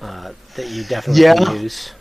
uh, that you definitely Yeah. can use.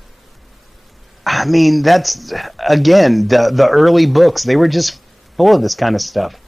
I mean, that's again the the early books. They were just full of this kind of stuff,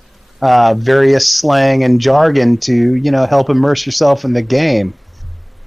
uh, various slang and jargon to you know help immerse yourself in the game.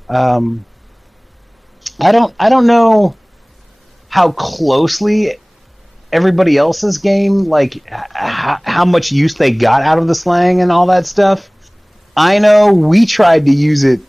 Um, I don't I don't know how closely everybody else's game like h- how much use they got out of the slang and all that stuff. I know we tried to use it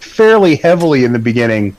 fairly heavily in the beginning.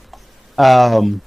Um,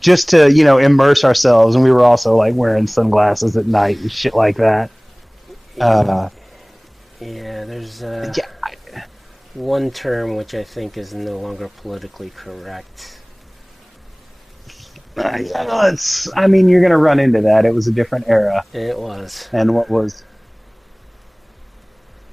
just to you know immerse ourselves and we were also like wearing sunglasses at night and shit like that uh, Yeah, there's uh, yeah, I- one term which I think is no longer politically correct. I, yeah, it's, I mean you're gonna run into that. It was a different era. It was. and what was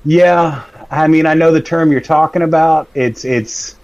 yeah i mean i know the term you're talking about. It's it's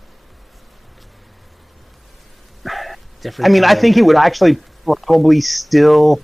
Different i mean i think it would actually probably still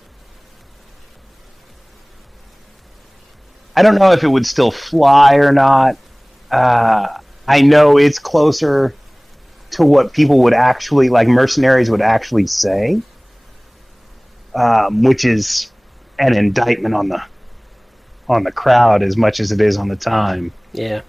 i don't know if it would still fly or not. Uh, i know it's closer to what people would actually like mercenaries would actually say um, which is an indictment on the on the crowd as much as it is on the time Yeah.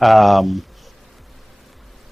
um,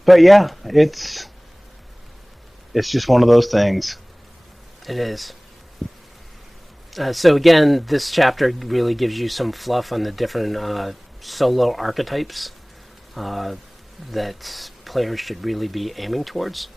but yeah it's it's just one of those things It is. Uh, so again, this chapter really gives you some fluff on the different uh, solo archetypes uh, that players should really be aiming towards,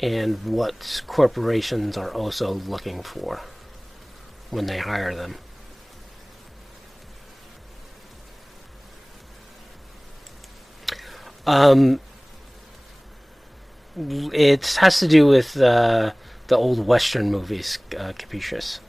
and what corporations are also looking for when they hire them. Um, it has to do with uh, the old Western movies, uh, Capricious.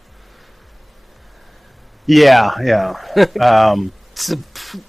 yeah yeah um, the,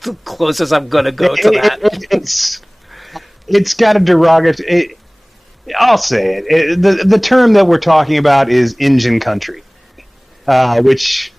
the closest I'm gonna go to it- that. it- it's it's got a derogatory. It, I'll say it. it. the The term that we're talking about is Injun country, uh, which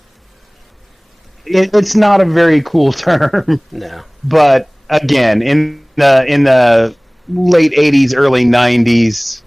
it, it's not a very cool term. No. But again, in the in the late '80s, early '90s,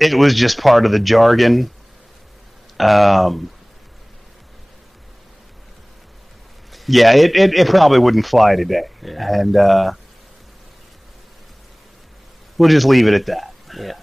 it was just part of the jargon. Um, yeah, it, it, it probably wouldn't fly today, Yeah. and uh, we'll just leave it at that. Yeah.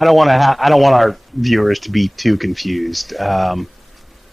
I don't want to. Ha- I don't want our viewers to be too confused. Um,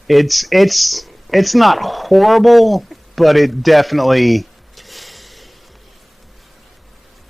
it's it's it's not horrible, but it definitely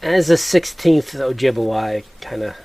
As a 16th Ojibwe, kind of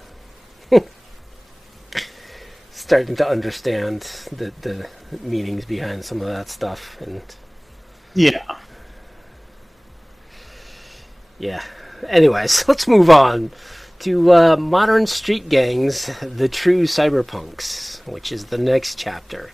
starting to understand the, the meanings behind some of that stuff. And yeah. yeah. Anyways, let's move on to uh, Modern Street Gangs, The True Cyberpunks, which is the next chapter.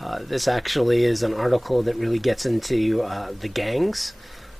Uh, this actually is an article that really gets into uh, the gangs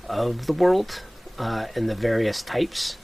of the world uh, and the various types,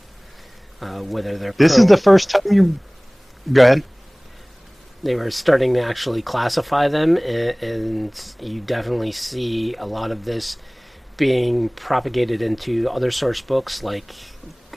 uh, whether they're This pro- is the first time you. Go ahead. They were starting to actually classify them, and, and you definitely see a lot of this being propagated into other source books like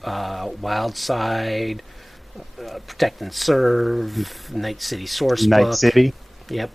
uh, Wild Side, uh, Protect and Serve, Night City Source Night Book. City. Yep.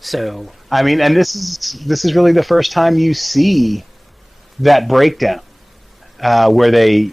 So I mean, and this is this is really the first time you see that breakdown uh, where they.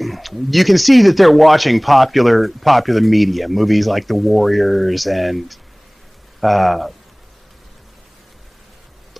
You can see that they're watching popular popular media, movies like The Warriors and uh,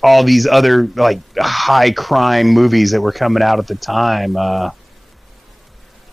all these other like high crime movies that were coming out at the time. Uh,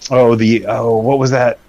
oh, the oh, what was that?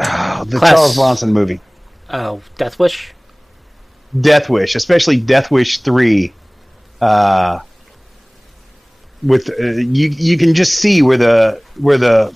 Oh, the Class- Charles Bronson movie. Oh, Death Wish? Death Wish, especially Death Wish three, uh, with uh, you you can just see where the where the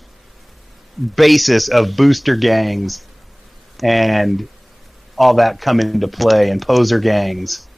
basis of booster gangs and all that come into play and poser gangs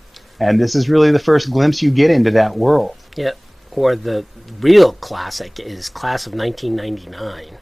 And this is really the first glimpse you get into that world. Yeah. Or the real classic is Class of 1999.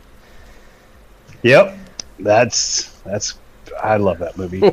Yep. That's that's I love that movie.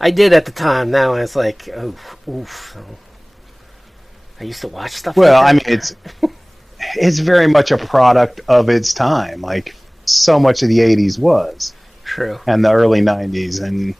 I did at the time. Now it's like, oh, oof. I used to watch stuff. well, like I mean it's it's very much a product of its time. Like so much of the 80s was true. and the early 90s and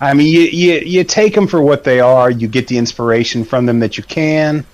I mean you you you take them for what they are, you get the inspiration from them that you can.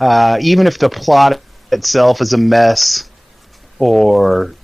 Uh, even if the plot itself is a mess or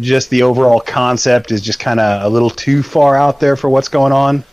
just the overall concept is just kind of a little too far out there for what's going on.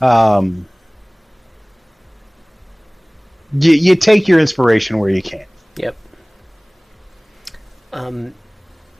Um, you, you take your inspiration where you can. Yep. Um,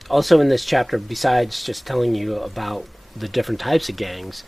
also, in this chapter, besides just telling you about the different types of gangs,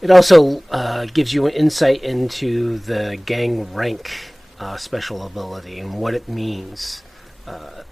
it also uh, gives you an insight into the gang rank uh, special ability and what it means uh,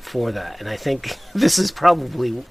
for that. And I think this is probably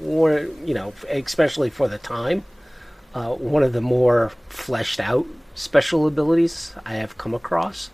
more, you know, especially for the time, uh, one of the more fleshed out special abilities I have come across.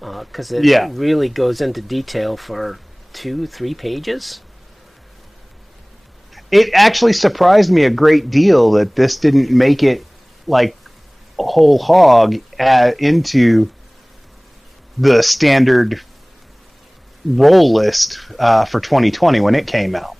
Because it Yeah. really goes into detail for two, three pages. it actually surprised me a great deal that this didn't make it like whole hog uh, into the standard roll list uh, for 2020 when it came out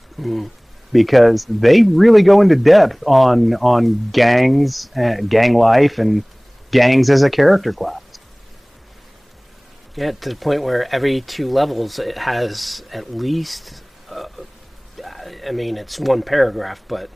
because they really go into depth on on gangs uh, gang life and gangs as a character class Yeah, to the point where every two levels it has at least. Uh, I mean, it's one paragraph, but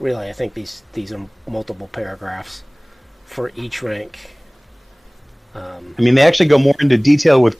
really, I think these these are multiple paragraphs for each rank. Um, I mean, they actually go more into detail with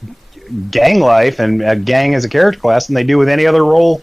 gang life and a gang as a character class than they do with any other role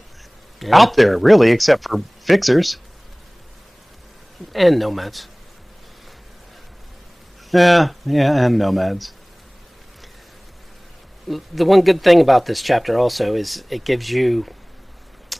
yeah. out there, really, except for fixers. and nomads. Yeah, yeah, and nomads. The one good thing about this chapter also is it gives you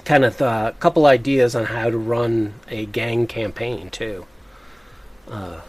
kind of a couple ideas on how to run a gang campaign too, uh,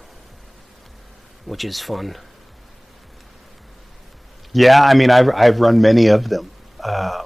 which is fun. Yeah, I mean, I've I've run many of them, uh,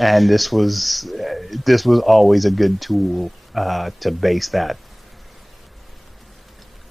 and this was uh, this was always a good tool uh, to base that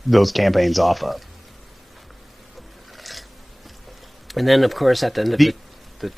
those campaigns off of. And then, of course, at the end of The- the, the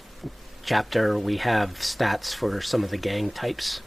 chapter, we have stats for some of the gang types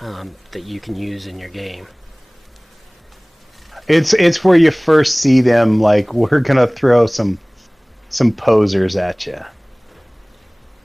um, that you can use in your game. It's it's where you first see them. Like we're gonna throw some some posers at you.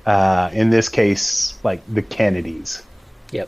Uh, in this case, like the Kennedys. Yep.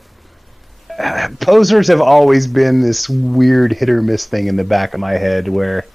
Posers have always been this weird hit or miss thing in the back of my head where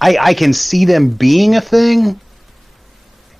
I, I can see them being a thing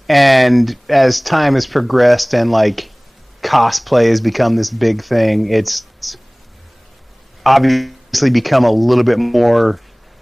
and as time has progressed and like cosplay has become this big thing it's obviously become a little bit more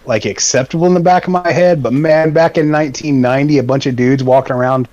like acceptable in the back of my head. But man back in 1990 a bunch of dudes walking around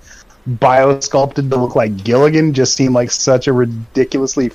biosculpted to look like gilligan just seemed like such a ridiculously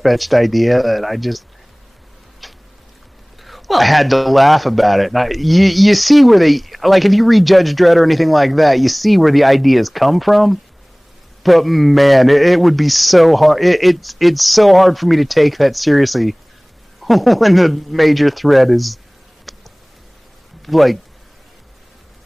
far-fetched idea that i just Well, I had to laugh about it. And I, you you see where they like if you read Judge Dredd or anything like that, you see where the ideas come from. But man, it, it would be so hard. It, it's it's so hard for me to take that seriously when the major threat is like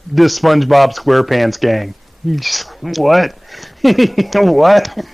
the SpongeBob SquarePants gang. You just what? what?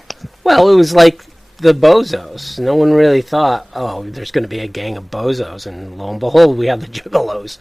well, it was like the bozos. No one really thought, oh, there's going to be a gang of bozos, and lo and behold, we have the juggalos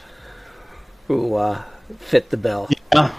who uh, fit the bill. Yeah.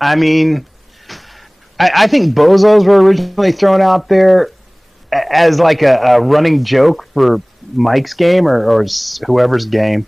I mean, I, I think bozos were originally thrown out there as like a, a running joke for Mike's game or, or whoever's game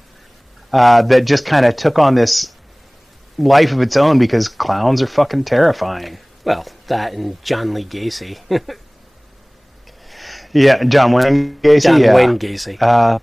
uh, that just kind of took on this life of its own because clowns are fucking terrifying. Well, that and John Lee Gacy, Yeah, John Wayne Gacy. John yeah. Wayne Gacy. Uh,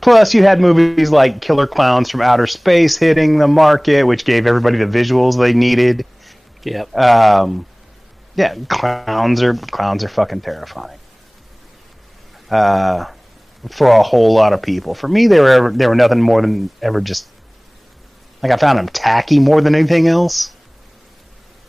plus, you had movies like Killer Clowns from Outer Space hitting the market, which gave everybody the visuals they needed. yep. Um, Yeah, clowns are clowns are fucking terrifying. Uh, for a whole lot of people. For me, they were ever, they were nothing more than ever just like I found them tacky more than anything else.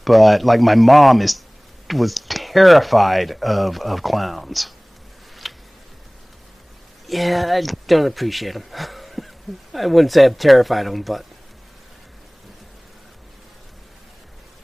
But like my mom is was terrified of of clowns. Yeah, I don't appreciate them. I wouldn't say I'm terrified of them, but.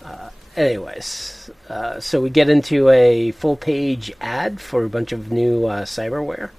Uh, anyways, uh, so we get into a full page ad for a bunch of new uh, cyberware,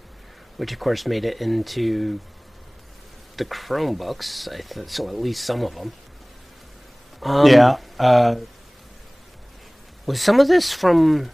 which of course made it into the Chromebooks. I th- so at least some of them. Um, yeah. Was some of this from?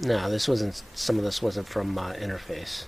No, this wasn't. Some of this wasn't from uh, Interface.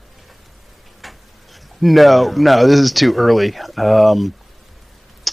no, no, this is too early. Um,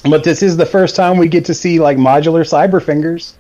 but this is the first time we get to see like modular cyber fingers.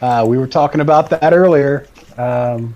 Uh, we were talking about that earlier. Um,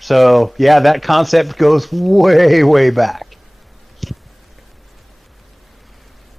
so yeah, that concept goes way, way back.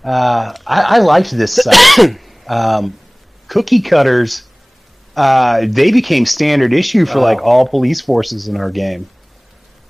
Uh, I, I liked this site. um, cookie cutters, uh, they became standard issue for like Oh. all police forces in our game.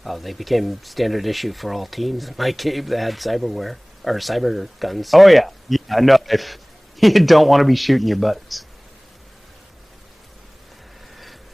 Oh, they became standard issue for all teams in my game that had cyberware or cyber guns. Oh yeah, yeah. No, if you don't want to be shooting your buddies.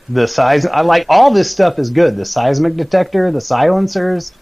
The size, I like all this stuff is good. The seismic detector, the silencers,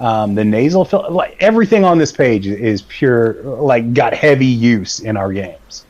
um, the nasal fil- like everything on this page is pure, like got heavy use in our games.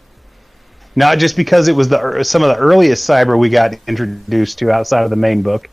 Not just because it was the some of the earliest cyber we got introduced to outside of the main book,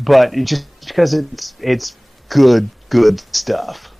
but just because it's it's good good stuff.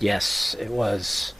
Yes, it was.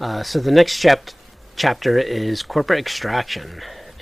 Uh, so the next chap- chapter is corporate extraction,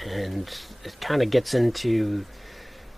and it kind of gets into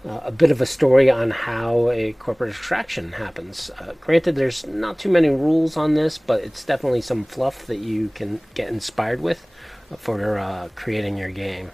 uh, a bit of a story on how a corporate extraction happens. Uh, granted, there's not too many rules on this, but it's definitely some fluff that you can get inspired with for uh, creating your game.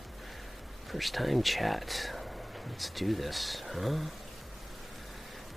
First time chat. Let's do this, huh?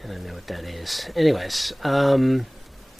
And I know what that is. Anyways, um,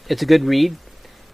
it's a good read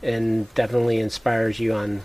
and definitely inspires you on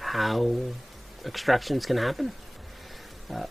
how extractions can happen. Uh,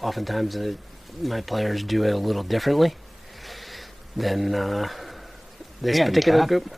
oftentimes, uh, my players do it a little differently than uh, this Yeah, particular Cap. group.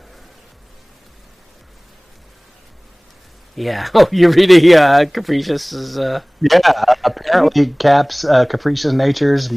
Yeah. Oh, you're reading uh, Capricious' uh, Yeah, apparently Cap's uh, capricious nature's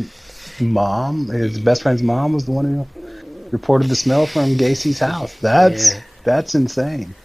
mom, his best friend's mom, was the one who reported the smell from Gacy's house. That's Yeah. that's insane.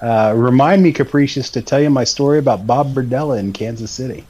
Uh, remind me, capricious, to tell you my story about Bob Berdella in Kansas City.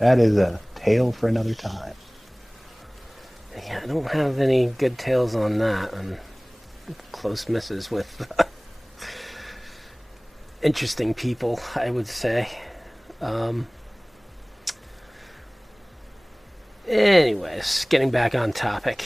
That is a tale for another time. Yeah, I don't have any good tales on that. On close misses with interesting people, I would say. Um, anyways, getting back on topic.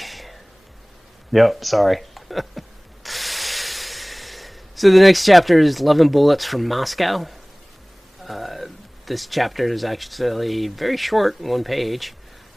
Yep, sorry. So the next chapter is Love and Bullets from Moscow. Uh, this chapter is actually very short, one page,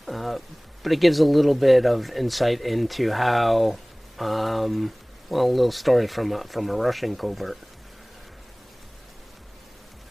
uh, but it gives a little bit of insight into how, um, well, a little story from a, from a Russian covert.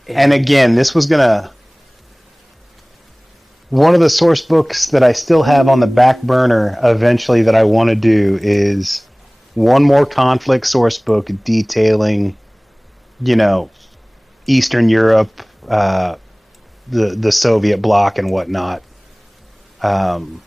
And again, this was gonna. One of the source books that I still have on the back burner eventually that I want to do is one more conflict source book detailing, you know, Eastern Europe, uh, the the Soviet bloc and whatnot. Um,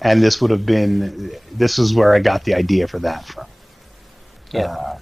and this would have been this is where I got the idea for that from. Yeah.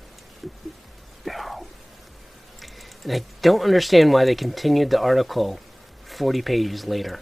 and I don't understand why they continued the article 40 pages later.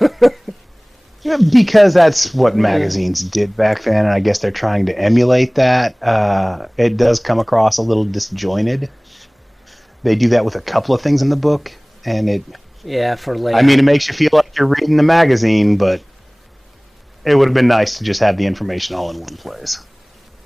Yeah, because that's what magazines did back then, and I guess they're trying to emulate that. Uh, it does come across a little disjointed. They do that with a couple of things in the book, and it. Yeah, for later. I mean, it makes you feel like you're reading the magazine, but it would have been nice to just have the information all in one place.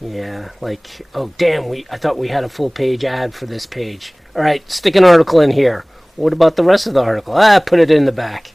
Yeah, like, oh damn, we I thought we had a full page ad for this page. All right, stick an article in here. What about the rest of the article? Ah, put it in the back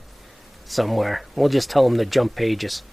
somewhere. We'll just tell them to jump pages.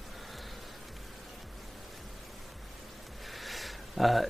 Uh,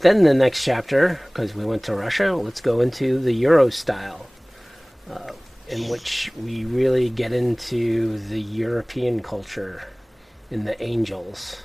then the next chapter, because we went to Russia, let's go into the Euro style, uh, in which we really get into the European culture in the Angels.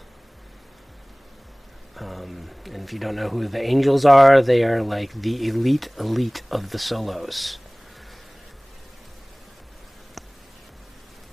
Um, and if you don't know who the Angels are, they are like the elite elite of the solos.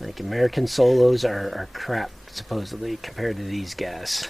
Like American solos are, are crap supposedly compared to these guys.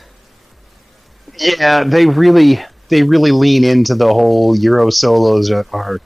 Yeah, they really they really lean into the whole Euro solos are are,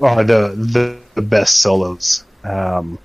are the, the the best solos. Um,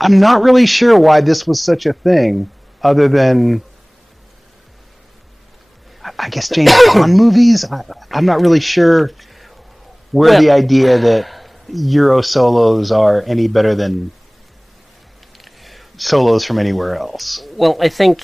I'm not really sure why this was such a thing, other than I guess James Bond movies. I, I'm not really sure where Well- the idea that Euro solos are any better than solos from anywhere else. Well, I think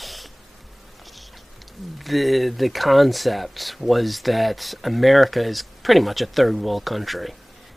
the the concept was that America is pretty much a third world country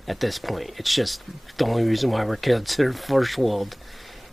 at this point. It's just the only reason why we're considered first world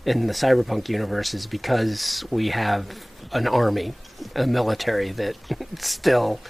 in the cyberpunk universe is because we have an army, a military that still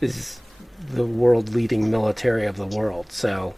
is the world leading military of the world. So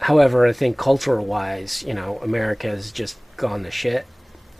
however, I think cultural wise, you know, America has just gone to shit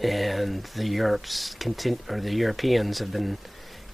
and the Europe's continu- or the Europeans have been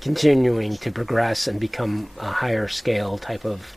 continuing to progress and become a higher scale type of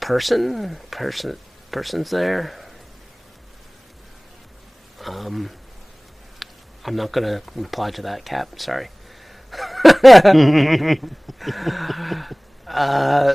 person person persons there. Um I'm not going to reply to that cap. Sorry. Uh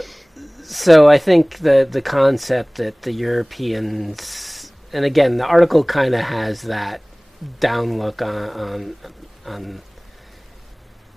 so I think the the concept that the Europeans and again the article kind of has that down look on, on on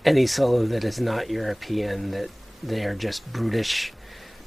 any solo that is not European that they are just brutish.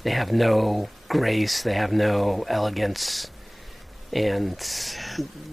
They have no grace they have no elegance and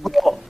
well,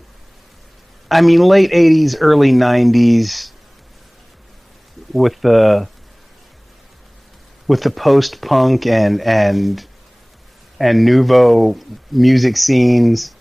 I mean, late '80s, early '90s, with the with the post punk and and and nouveau music scenes.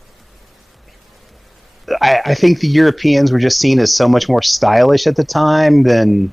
I, I think the Europeans were just seen as so much more stylish at the time than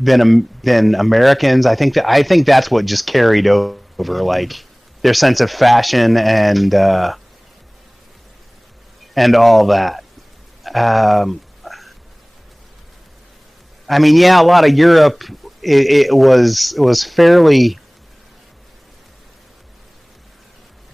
than Am- than Americans. I think that I think that's what just carried over, like their sense of fashion and uh, and all that. Um, I mean, yeah, a lot of Europe. It, it was it was fairly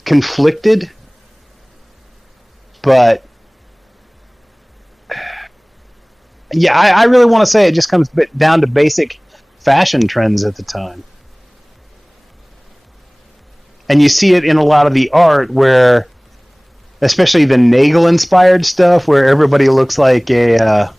conflicted, but yeah, I, I really want to say it just comes bit down to basic fashion trends at the time, and you see it in a lot of the art where especially the Nagel inspired stuff where everybody looks like a uh,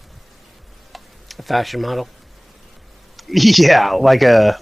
a fashion model? yeah, like a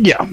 yeah.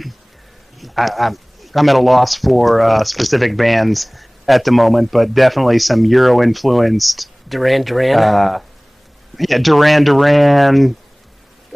I, I'm I'm at a loss for uh, specific bands at the moment, but definitely some Euro influenced. Duran Duran Uh, yeah, Duran Duran,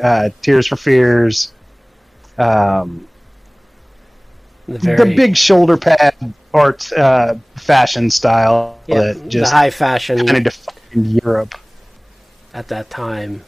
uh, Tears for Fears. Um, the very the big shoulder pad art uh, fashion style yeah, that just the high fashion kind of defined Europe. at that time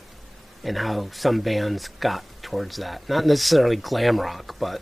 and how some bands got towards that. Not necessarily glam rock, but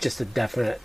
just a definite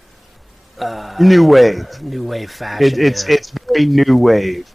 New wave. new wave fashion. It, it's yeah. it's very new wave.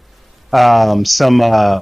Um, some uh,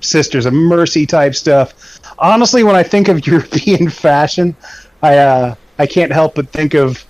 Sisters of Mercy type stuff. Honestly, when I think of European fashion, I uh, I can't help but think of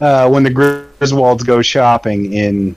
uh, when the Griswolds go shopping in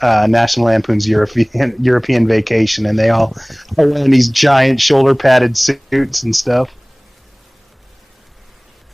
uh, National Lampoon's European European Vacation, and they all are wearing these giant shoulder padded suits and stuff.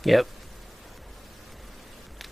Yep.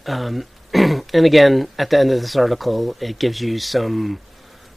Um, and again, at the end of this article, it gives you some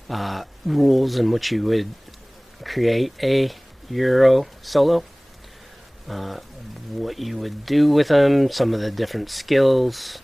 uh, rules in which you would create a Euro solo. Uh, what you would do with them, some of the different skills.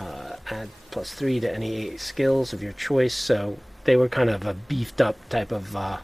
Uh, add plus three to any skills of your choice. So they were kind of a beefed up type of uh,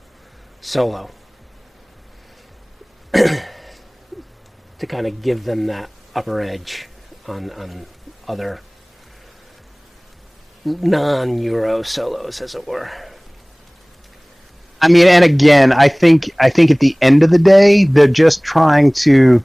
solo. to kind of give them that upper edge on on other non-Euro solos, as it were. I mean, and again, I think I think at the end of the day, they're just trying to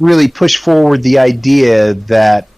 really push forward the idea that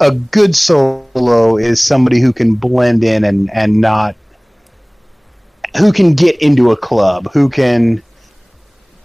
a good solo is somebody who can blend in and and not who can get into a club, who can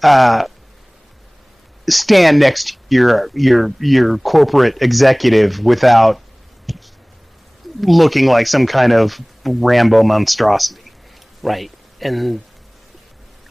uh, stand next to your your your corporate executive without looking like some kind of Rambo monstrosity. Right. And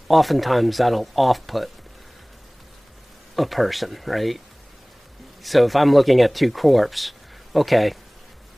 oftentimes that'll off put a person, right? So if I'm looking at two corpse, okay,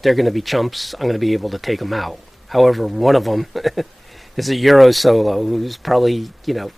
they're going to be chumps. I'm going to be able to take them out. However, one of them is a Euro solo who's probably, you know,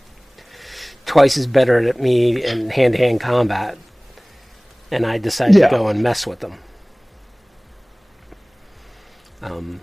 twice as better at me in hand to hand combat. And I decide Yeah. to go and mess with them. Um,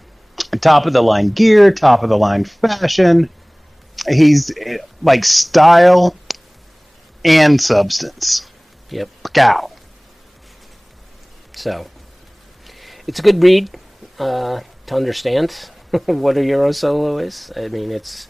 top of the line gear, top of the line fashion. He's like style and substance. yep. Cow. So it's a good read uh, to understand what a Euro solo is. I mean, it's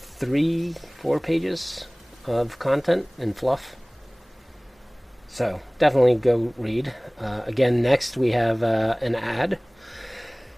three, four pages of content and fluff. So definitely go read. Uh, again, next we have uh, an ad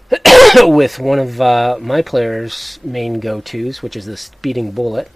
with one of uh, my players' main go-tos, which is the speeding bullet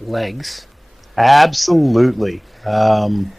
legs. Absolutely. Um,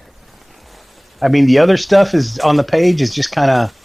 I mean, the other stuff is on the page is just kind of.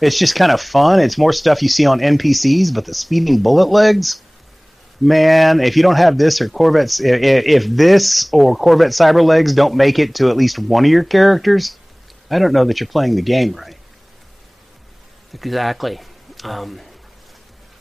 It's just kind of fun. It's more stuff you see on NPCs, but the speeding bullet legs, man, if you don't have this or Corvette's, if this or Corvette Cyber Legs don't make it to at least one of your characters, I don't know that you're playing the game right. Exactly. Um,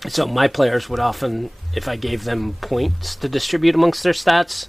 so my players would often, if I gave them points to distribute amongst their stats,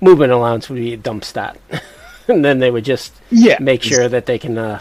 movement allowance would be a dump stat, and then they would just Yeah, make sure that they can uh,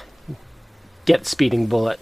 get speeding bullet.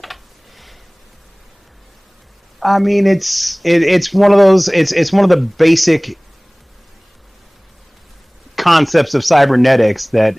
I mean, it's it, it's one of those. It's it's one of the basic concepts of cybernetics that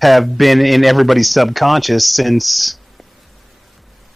have been in everybody's subconscious since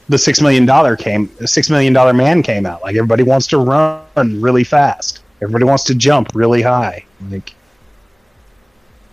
the six million dollar came. Six million dollar man came out. Like everybody wants to run really fast. Everybody wants to jump really high. Like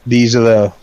these are the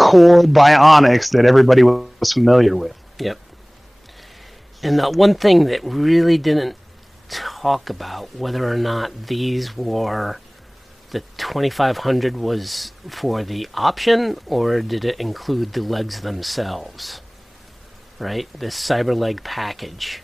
core bionics that everybody was familiar with. Yep. And the one thing that really didn't talk about whether or not these were the 2500 was for the option or did it include the legs themselves? Right? This cyber leg package.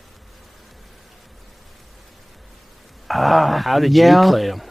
Uh, How did yeah. you play them?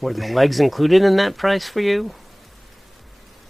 Were the legs included in that price for you?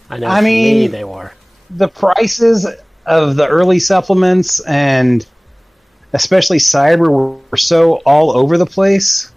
I know I for me mean- they were. the prices of the early supplements and especially cyber were so all over the place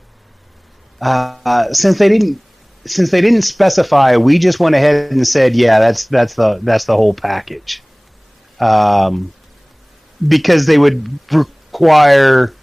uh, since they didn't since they didn't specify we just went ahead and said yeah that's that's the that's the whole package um, because they would require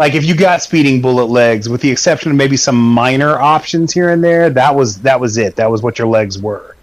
like if you got speeding bullet legs with the exception of maybe some minor options here and there that was that was it that was what your legs were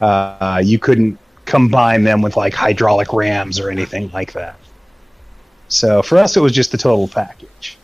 uh, you couldn't combine them with like hydraulic rams or anything like that. So for us, it was just the total package.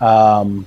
Um,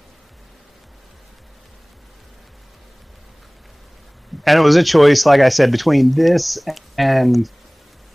and it was a choice, like I said, between this and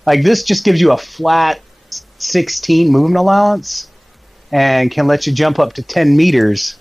like this just gives you a flat 16 movement allowance and can let you jump up to 10 meters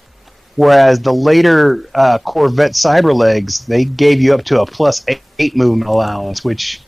Whereas the later uh, Corvette Cyberlegs, they gave you up to a plus eight, eight movement allowance, which,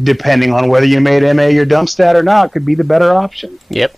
depending on whether you made MA your dump stat or not, could be the better option. Yep.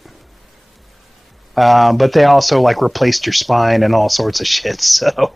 Um, but they also like replaced your spine and all sorts of shit, so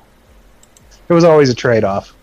it was always a trade off.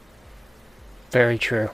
Very true.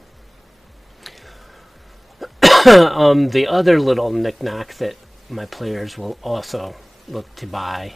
um, the other little knickknack that my players will also look to buy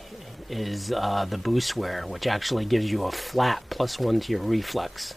is uh, the boostware, which actually gives you a flat plus one to your reflex,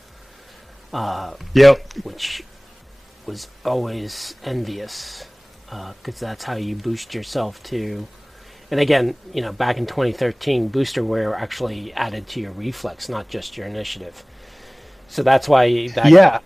Yep. which was always envious because that's how you boost yourself to. And again, you know, back in 2013, boosterware actually added to your reflex, not just your initiative. So that's why that Yeah.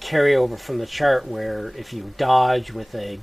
carryover from the chart where if you dodge with a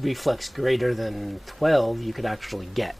reflex greater than 12, you could actually get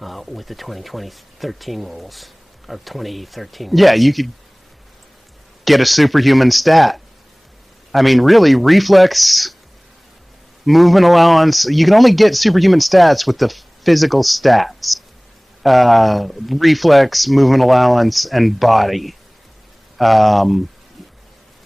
uh, with the 2020 13 rules or 2013. Yeah, you could get a superhuman stat. I mean, really, reflex, movement allowance. You can only get superhuman stats with the physical stats uh, reflex, movement allowance, and body. Um,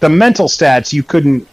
the mental stats you couldn't.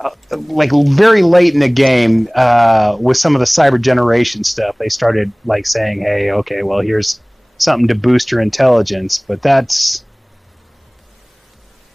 Uh, like very late in the game, uh, with some of the cyber generation stuff, they started like saying, "Hey, okay, well, here's something to boost your intelligence," but that's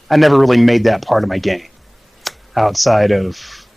I never really made that part of my game outside of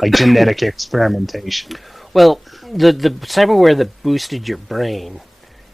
like genetic experimentation. Well, the the cyberware that boosted your brain,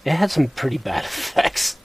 it had some pretty bad effects.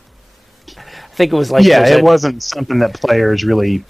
I think it was like yeah, it a, wasn't something that players really.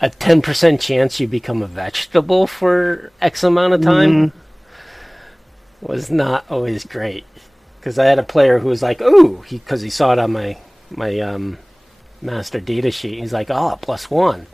A ten percent chance you become a vegetable for X amount of time. Was not always great because I had a player who was like, "Ooh," he because he saw it on my my um, master data sheet. He's like, "Oh, plus one."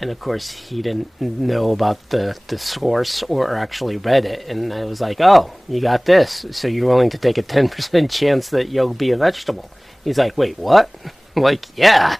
And of course, he didn't know about the, the source or actually read it. And I was like, oh, you got this. So you're willing to take a 10% chance that you'll be a vegetable. He's like, wait, what? I'm like, yeah.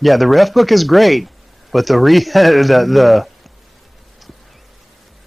Yeah, the ref book is great, but the re- the the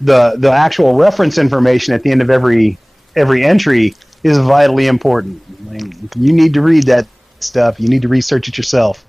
the the actual reference information at the end of every every entry is vitally important. Mean, you need to read that stuff. You need to research it yourself.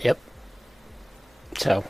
Yep. So,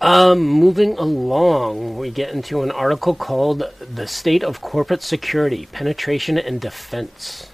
um, moving along, we get into an article called "The State of Corporate Security: Penetration and Defense."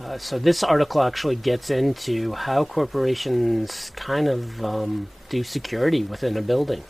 Uh, so this article actually gets into how corporations kind of um, do security within a building.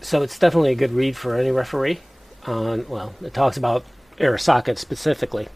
So it's definitely a good read for any referee. On well, it talks about Arasaka specifically,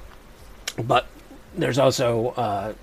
but there's also uh,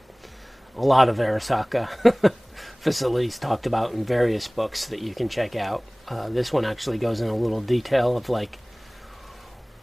a lot of Arasaka facilities talked about in various books that you can check out. Uh, this one actually goes in a little detail of like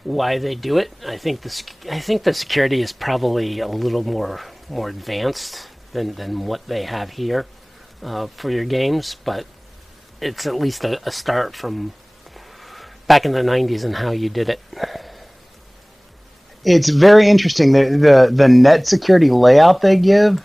why they do it. I think the I think the security is probably a little more more advanced than than what they have here uh, for your games, but it's at least a, a start from back in the '90s and how you did it. It's very interesting. The the the net security layout they give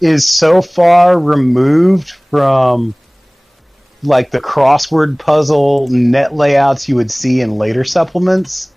is so far removed from like the crossword puzzle net layouts you would see in later supplements.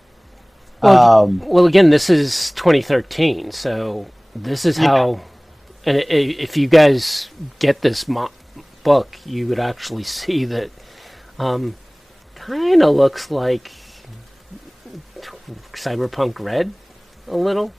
Well, Um, Well, again, this is 2013, so this is how. And if you guys get this mo- book, you would actually see that um, kind of looks like t- Cyberpunk Red a little,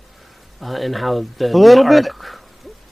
uh, and how the A little bit. network-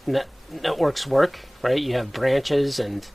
net, networks work. Right, you have branches, and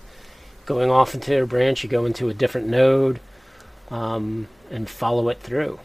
going off into a branch, you go into a different node, um, and follow it through.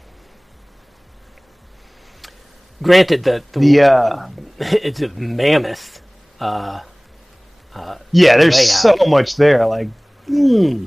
Granted that the, the uh, it's a mammoth. Uh, yeah, there's layout. so much there. Like, hmm,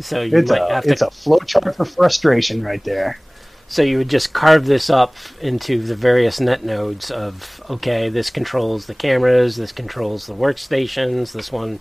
so you it's might a it's to. a flowchart for frustration right there. So you would just carve this up into the various net nodes of okay, this controls the cameras, this controls the workstations, this one,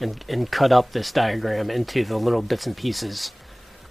and and cut up this diagram into the little bits and pieces,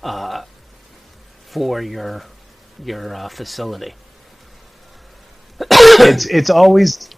uh, for your your uh, facility. it's it's always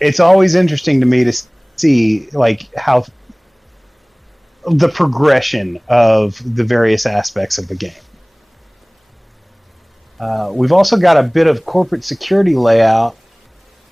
it's always interesting to me to see like how the progression of the various aspects of the game. Uh, we've also got a bit of corporate security layout,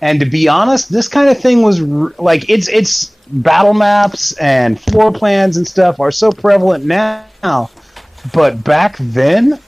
and to be honest, this kind of thing was like it's it's battle maps and floor plans and stuff are so prevalent now, but back then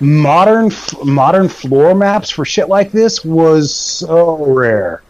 modern f- modern floor maps for shit like this was so rare.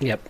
Yep.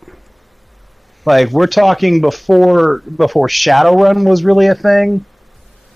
Like we're talking before before Shadowrun was really a thing.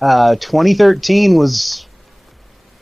Uh, 2013 was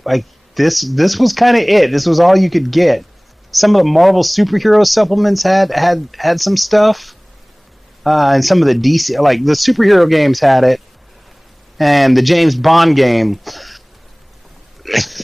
like this. This was kind of it. This was all you could get. Some of the Marvel superhero supplements had had had some stuff, uh, and some of the DC like the superhero games had it, and the James Bond game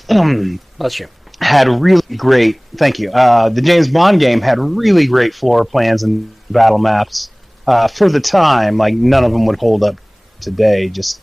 Bless you. had really great. Thank you. Uh, the James Bond game had really great floor plans and battle maps uh, for the time. Like none of them would hold up today, just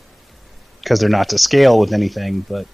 because they're not to scale with anything. But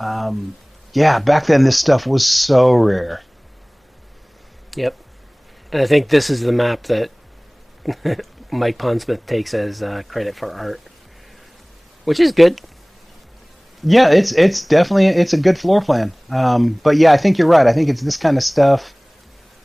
um, yeah, back then this stuff was so rare. Yep. And I think this is the map that Mike Pondsmith takes as uh, credit for art, which is good. Yeah, it's it's definitely it's a good floor plan. Um, but yeah, I think you're right. I think it's this kind of stuff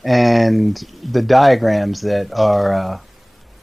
and the diagrams that are uh,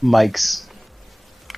Mike's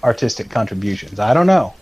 artistic contributions. I don't know.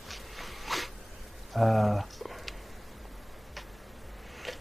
Uh,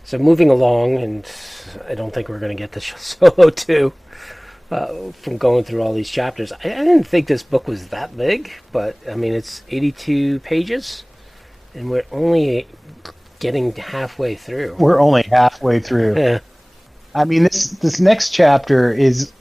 so moving along, and I don't think we're going to get to solo two uh, from going through all these chapters. I, I, didn't think this book was that big, but I mean it's 82 pages, and we're only getting halfway through. We're only halfway through. Yeah. I mean this this next chapter is.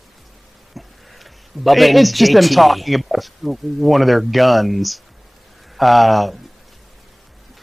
Bubba it's just JT. them talking about one of their guns. Uh,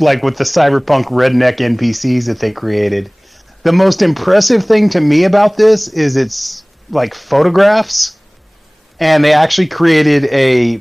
like with the cyberpunk redneck NPCs that they created. The most impressive thing to me about this is it's like photographs, and they actually created a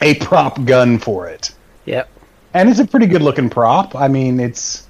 a prop gun for it. Yep. And it's a pretty good looking prop. I mean, it's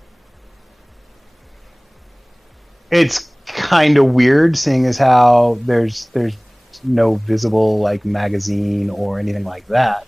it's kind of weird seeing as how there's there's no visible like magazine or anything like that.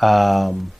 Um,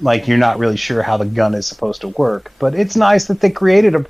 like you're not really sure how the gun is supposed to work, but it's nice that they created a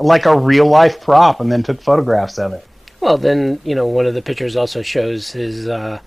like a real life prop and then took photographs of it. Well, then you know one of the pictures also shows his uh,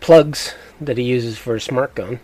plugs that he uses for a smart gun.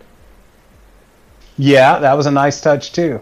Yeah, that was a nice touch too.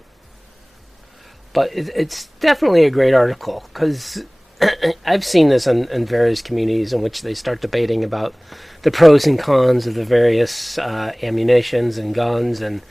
But it, it's definitely a great article because I've seen this in, in, various communities in which they start debating about the pros and cons of the various uh, ammunitions and guns. And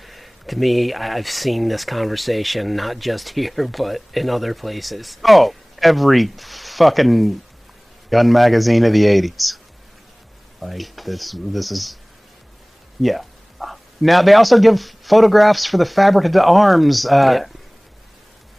to me, I've seen this conversation not just here but in other places. Oh, every fucking gun magazine of the '80s. Like this, this is, yeah. Now they also give photographs for the Fabric of the Arms, uh, Yep.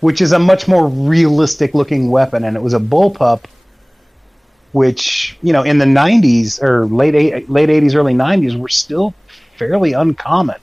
which is a much more realistic looking weapon, and it was a bullpup, which you know in the '90s or late eight, late '80s, early '90s were still fairly uncommon.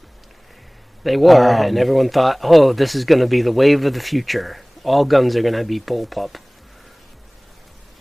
They were, Um, and everyone thought, "Oh, this is going to be the wave of the future. All guns are going to be bullpup."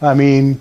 I mean,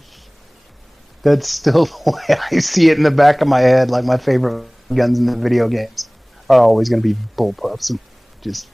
that's still the way I see it in the back of my head. Like my favorite guns in the video games are always going to be bullpups, and just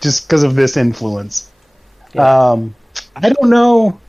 just because of this influence. Yeah. Um, I don't know.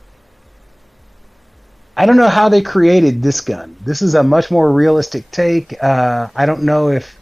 I don't know how they created this gun. This is a much more realistic take. Uh, I don't know if.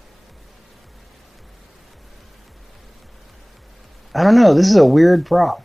I don't know. This is a weird prop.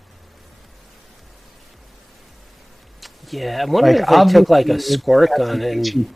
Yeah, I'm wondering Like, if they took like a squirt gun and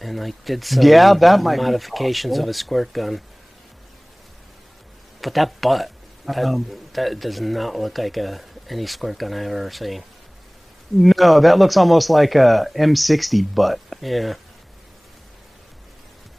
and like did some Yeah, that might modifications of a squirt gun. But that butt, that, Um, that does not look like a any squirt gun I've ever seen. No, that looks almost like a M60 butt. Yeah,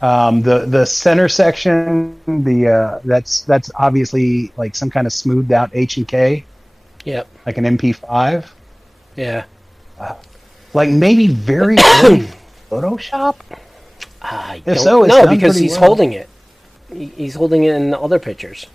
Um, the the center section, the uh, that's that's obviously like some kind of smoothed out H and K, yep, like an MP5, yeah. like maybe very Photoshop. I If so, it's done because he's well. holding it. He's holding it in other pictures.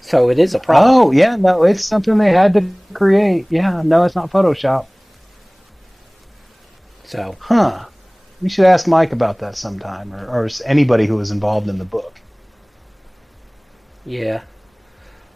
So it is a problem. Oh yeah, no, it's something they had to create. Yeah, no, it's not Photoshop. So Huh. We should ask Mike about that sometime, or, or anybody who was involved in the book. Yeah.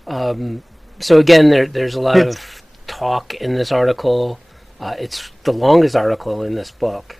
Um, so again, there, there's a lot It's- of talk in this article. Uh, it's the longest article in this book.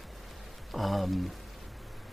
Um,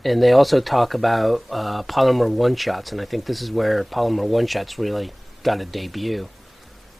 and they also talk about uh, polymer one shots, and I think this is where polymer one shots really got a debut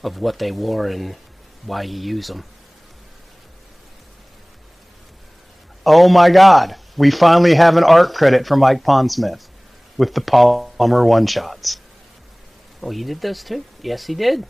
of what they wore and why you use them. Oh my God, we finally have an art credit for Mike Pondsmith with the Polymer one shots. Oh, he did those too? Yes, he did.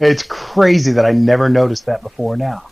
It's crazy that I never noticed that before now.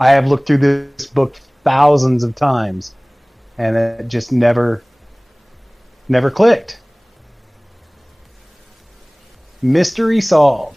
I have looked through this book thousands of times, and it just never Never clicked. Mystery solved.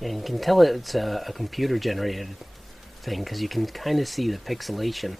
And you can tell it's a, a computer generated thing because you can kind of see the pixelation.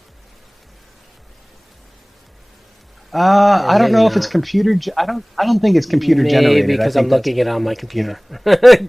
Uh, I don't know if it's computer. Ge- I don't. I don't think it's computer Maybe generated. Because I'm that's- looking it on my computer.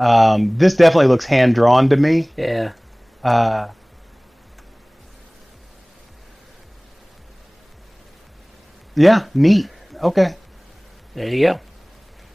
Um, this definitely looks hand drawn to me. yeah. Uh, yeah, neat. Okay. There you go.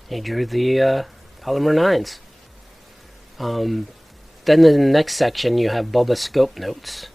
He drew the uh, polymer nines. Um, then in the next section, you have Bubba scope notes.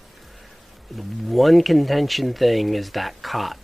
The one contention thing is that cot.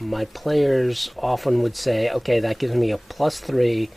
My players often would say, okay, that gives me a plus three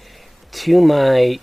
to my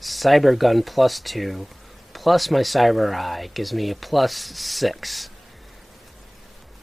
cyber gun plus two, plus my cyber eye gives me a plus six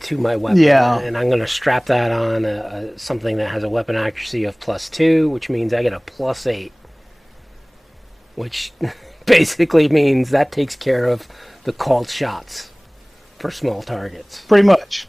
to my weapon. Yeah. And I'm going to strap that on a, a, something that has a weapon accuracy of plus two, which means I get a plus eight. Which basically means that takes care of the called shots for small targets. Pretty much.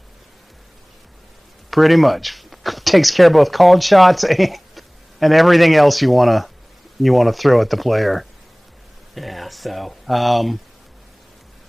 Pretty much takes care of both called shots and, and everything else you wanna you wanna throw at the player. Yeah, so Um,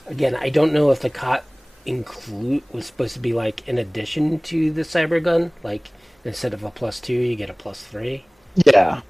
again, I don't know if the cot include was supposed to be like in addition to the cyber gun, like instead of a plus two, you get a plus three. yeah,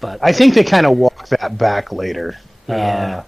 But I think they kind of walk that back later. Yeah. Uh,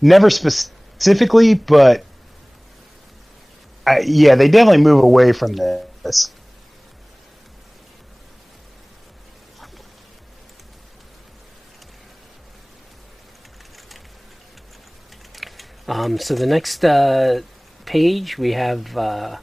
never specifically, but I, yeah, they definitely move away from this. Um, so the next uh, page we have uh,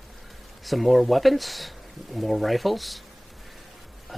some more weapons, more rifles.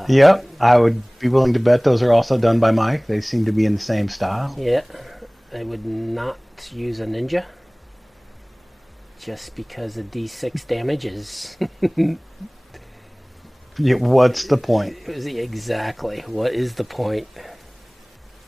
Yep, I would be willing to bet those are also done by Mike. They seem to be in the same style. Yeah, I would not use a ninja. Just because the D6 damage is Yeah, what's the point? exactly what is the point?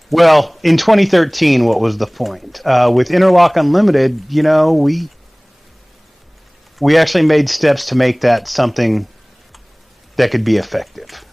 Well, in 2013, what was the point? Uh, with Interlock Unlimited, you know, we we actually made steps to make that something that could be effective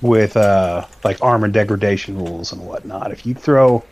with uh, like armor degradation rules and whatnot. If you throw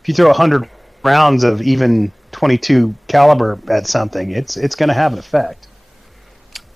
if you throw 100 rounds of even 22 caliber at something, it's it's going to have an effect.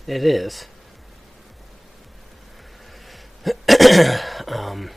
It is. um,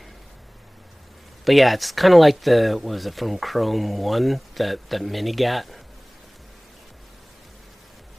but yeah, it's kind of like the was it from Chrome One that that minigat,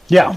Yeah,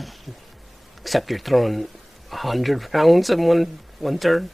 except you're throwing a hundred rounds in one one turn.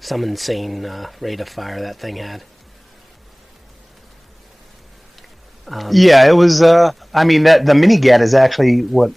Some insane uh, rate of fire that thing had. Um, Yeah, it was. Uh, I mean, that the minigat is actually what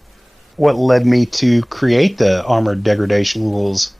what led me to create the armored degradation rules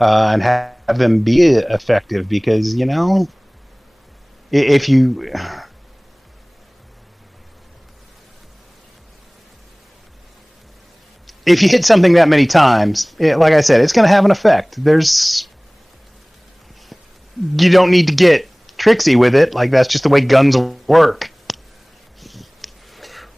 uh, and have them be effective because you know if you if you hit something that many times, it, like I said, it's going to have an effect. There's you don't need to get tricksy with it. Like that's just the way guns work.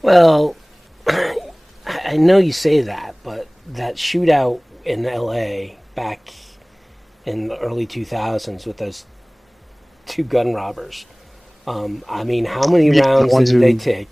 Well, I I know you say that, but that shootout in L.A. back in the early 2000s with those two gun robbers. Um, I mean, how many Yeah, rounds ones did they take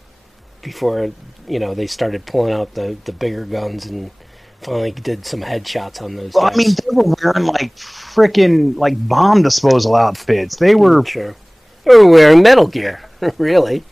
before you know they started pulling out the the bigger guns and finally did some headshots on those? Well, I mean, they were wearing like freaking like bomb disposal outfits. They were sure. They were wearing Metal Gear, really.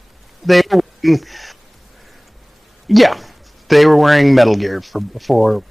they were wearing, yeah, they were wearing Metal Gear for for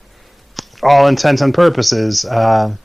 all intents and purposes. Uh,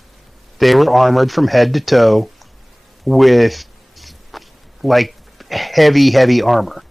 they were armored from head to toe with like heavy, heavy armor.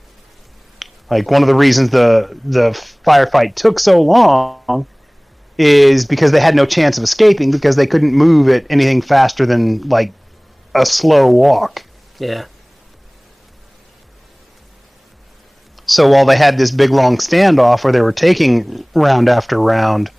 Like one of the reasons the the firefight took so long is because they had no chance of escaping because they couldn't move at anything faster than like a slow walk. Yeah. So while they had this big long standoff where they were taking round after round,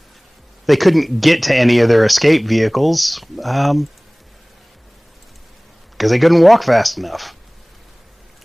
they couldn't get to any of their escape vehicles um, because they couldn't walk fast enough.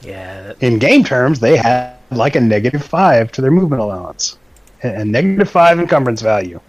Yeah, in game terms, they had like a negative five to their movement allowance, and negative five encumbrance value.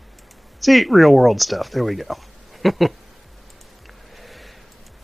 See, real world stuff. There we go. but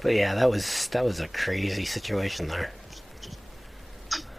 yeah, that was that was a crazy situation there.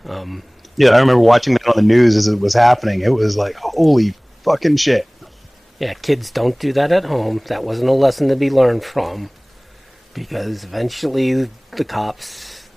Um, yeah, I remember watching that on the news as it was happening. It was like, holy fucking shit. Yeah, kids don't do that at home. That wasn't a lesson to be learned from, because eventually the cops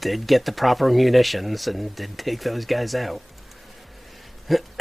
did get the proper munitions and did take those guys out.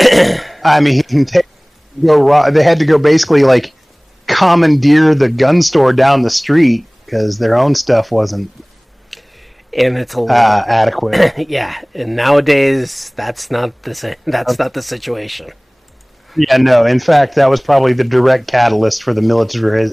I mean, go. They had to go basically like commandeer the gun store down the street because their own stuff wasn't and it's a uh, adequate. yeah, and nowadays that's not the same. That's not the situation. Yeah, no. In fact, that was probably the direct catalyst for the military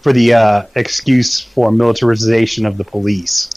for the uh, excuse for militarization of the police.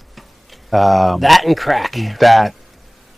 Um, that and crack. That,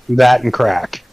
that and crack.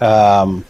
Um,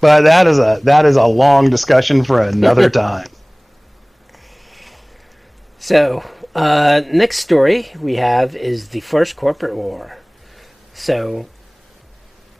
but that is a that is a long discussion for another time. So, uh, next story we have is the first corporate war. So,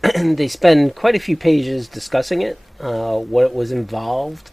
they spend quite a few pages discussing it, uh, what it was involved,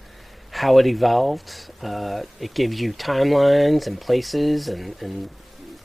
how it evolved. Uh, it gives you timelines and places and, and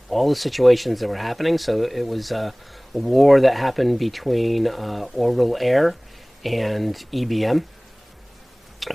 all the situations that were happening. So, it was uh, a war that happened between uh, Orbital Air and EBM,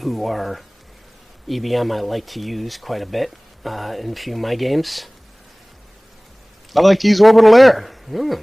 who are EBM I like to use quite a bit uh, in a few of my games. I like to use orbital air. Hmm.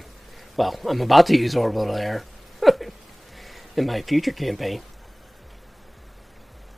Well, I'm about to use orbital air in my future campaign.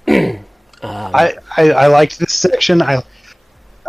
um, I, I I liked this section. I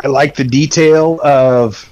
I like the detail of.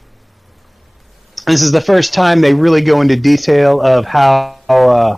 This is the first time they really go into detail of how uh,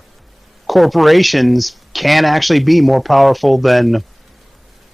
corporations can actually be more powerful than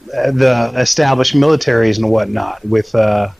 the established militaries and whatnot. With uh,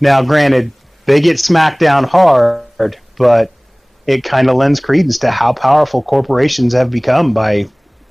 now, granted, they get smacked down hard, but it kind of lends credence to how powerful corporations have become by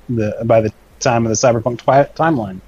the by the time of the cyberpunk twi- timeline.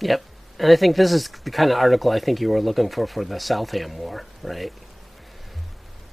Yep, and I think this is the kind of article I think you were looking for for the Southam War, right?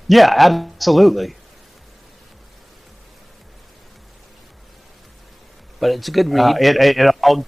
Yeah, absolutely. but it's a good read. Uh, it, it, it, all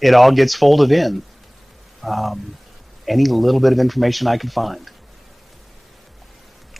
it all gets folded in. Um, any little bit of information I can find.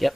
Yep.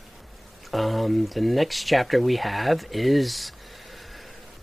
Um, the next chapter we have is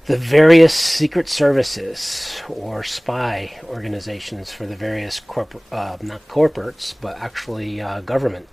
the various secret services or spy organizations for the various corporate, uh, not corporates, but actually uh, government,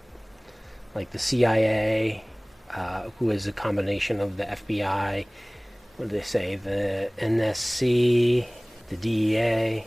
like the CIA, uh, who is a combination of the FBI what do they say? The NSC, the DEA.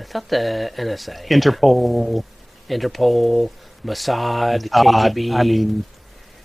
I thought the NSA. Interpol. Interpol, Mossad, KGB. I mean,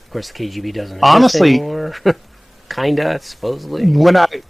of course, the KGB doesn't honestly, kinda supposedly. When I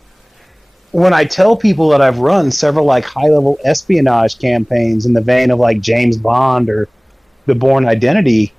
when I tell people that I've run several like high level espionage campaigns in the vein of like James Bond or the Bourne Identity,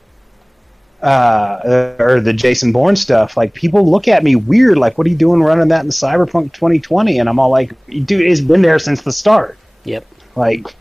uh, or the Jason Bourne stuff, like people look at me weird, like, what are you doing running that in Cyberpunk 2020? And I'm all like, dude, it's been there since the start. Yep. Like,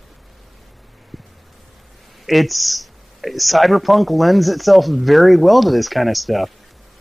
it's Cyberpunk lends itself very well to this kind of stuff,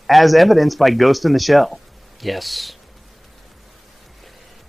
as evidenced by Ghost in the Shell. Yes.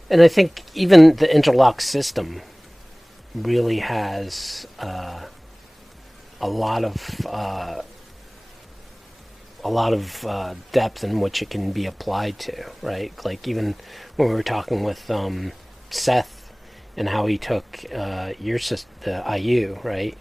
And I think even the interlock system really has uh, a lot of. Uh, a lot of uh, depth in which it can be applied to, right? Like even when we were talking with um, Seth and how he took uh, your the IU, right,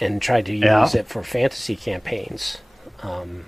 and tried to use yeah. it for fantasy campaigns. Um,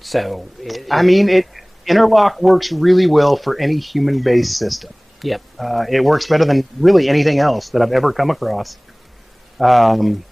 so, it, I mean, it interlock works really well for any human-based system. Yep, uh, it works better than really anything else that I've ever come across. Um,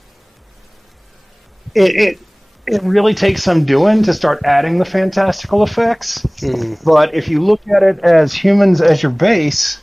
it, it it really takes some doing to start adding the fantastical effects. Mm. But if you look at it as humans as your base,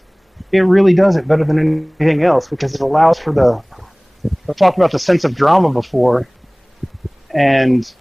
it really does it better than anything else because it allows for the. I talked about the sense of drama before, and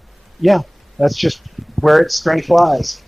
yeah, that's just where its strength lies.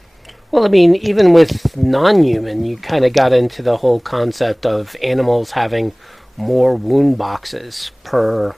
Well, I mean, even with non-human, you kind of got into the whole concept of animals having more wound boxes per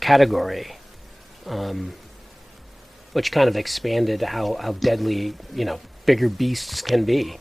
category, um, which kind of expanded how, how deadly, you know, bigger beasts can be.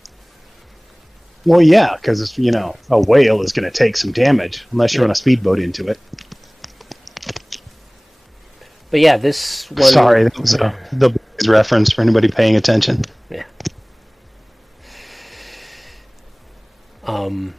Well, yeah, because you know a whale is going to take some damage unless you're Yeah. on a speedboat into it. But yeah, this one. Sorry, that was a, the reference for anybody paying attention. Yeah. Um,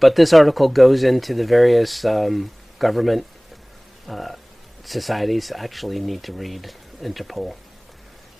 but this article goes into the various um, government uh, societies. I actually need to read Interpol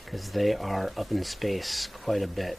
because they are up in space quite a bit,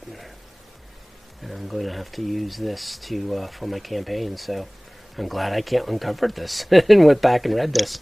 and I'm going to have to use this to uh, for my campaign. So I'm glad I can't uncovered this and went back and read this.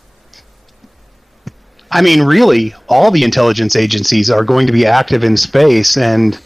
I mean, really, all the intelligence agencies are going to be active in space, and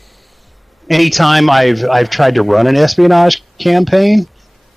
anytime I've I've tried to run an espionage campaign,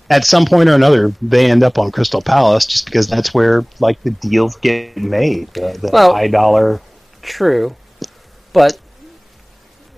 at some point or another, they end up on Crystal Palace, just because that's where like the deals get made, the, the Well- high dollar. True, but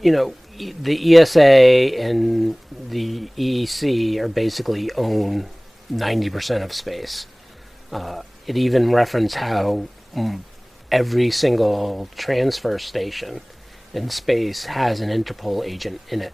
you know the ESA and the EEC are basically own ninety percent of space. Uh, it even referenced how every single transfer station in space has an Interpol agent in it.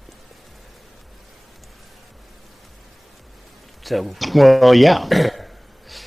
So Well, yeah,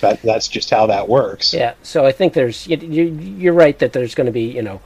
that that's just how that works. Yeah, so I think there's you, you, you're right that there's going to be you know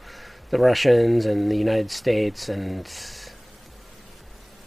the Russians and the United States and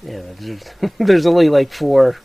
yeah there's, there's only like four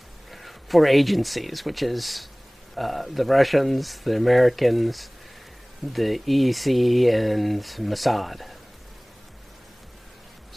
four agencies, which is uh, the Russians, the Americans, the EEC, and Mossad.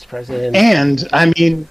President. And I mean,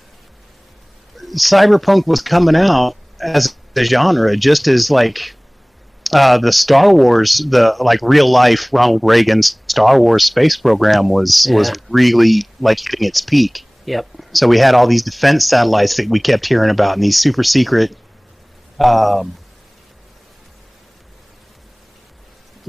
cyberpunk was coming out as a genre just as like uh, the Star Wars, the like real life Ronald Reagan's Star Wars space program was was really like hitting its peak. Yep. So we had all these defense satellites that we kept hearing about, and these super secret, um,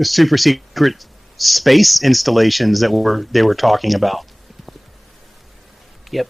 super secret space installations that were they were talking about. Yep.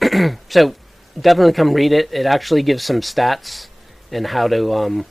so definitely come read it. It actually gives some stats and how to um,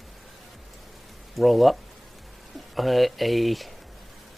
roll up uh, a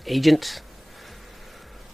agent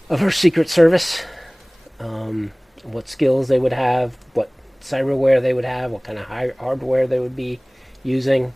of her secret service. Um, what skills they would have, what cyberware they would have, what kind of hardware they would be using.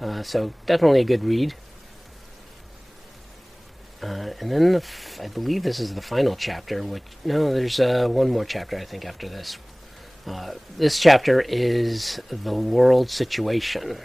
Uh, so definitely a good read. Uh, and then the I believe this is the final chapter. Which no, there's uh, one more chapter I think after this. Uh, this chapter is the world situation,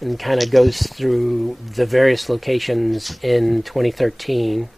and kind of goes through the various locations in 2013,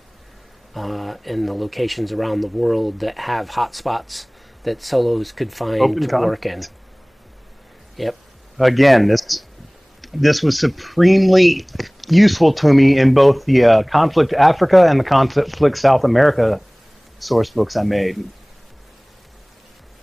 uh, and the locations around the world that have hotspots that solos could find Open to work in. Yep. again, this this was supremely useful to me in both the uh, conflict Africa and the conflict South America source books I made.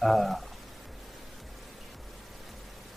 Uh,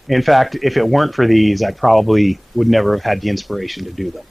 in fact, if it weren't for these, I probably would never have had the inspiration to do them.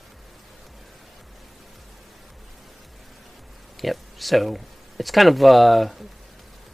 Yep. So it's kind of uh,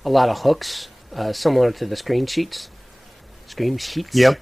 a lot of hooks, uh, similar to the screamsheets. Screen sheets. Yep.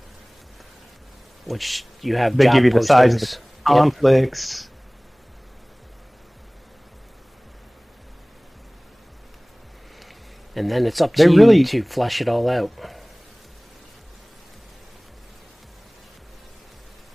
Which you have. They give you the size of the postings. Yep. conflicts. And then it's up They to you really- to flesh it all out.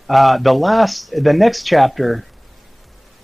Uh, the last, the next chapter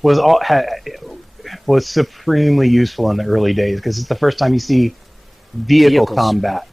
was all ha, was supremely useful in the early days because it's the first time you see vehicle Vehicles. combat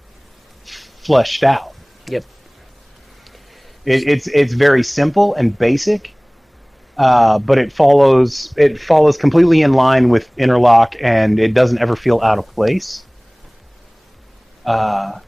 fleshed out. Yep. It, it's it's very simple and basic, uh, but it follows it follows completely in line with Interlock, and it doesn't ever feel out of place. Uh,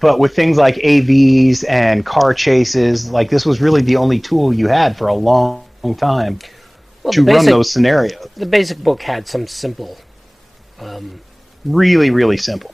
but with things like AVs and car chases, like this was really the only tool you had for a long, long time Well, to the run those scenarios. the basic book had some simple um, Really, really simple.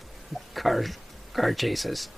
car car chases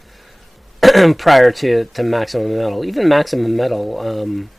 prior to, to Maximum Metal. Even Maximum Metal, um,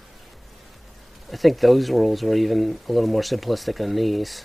I think those rules were even a little more simplistic than these.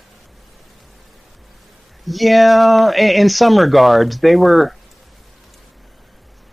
Yeah, in some regards, they were.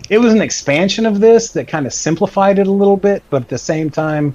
It was an expansion of this that kind of simplified it a little bit, but at the same time,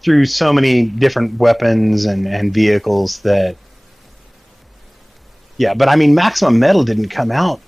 through so many different weapons and, and vehicles that. Yeah, but I mean, Maximum Metal didn't come out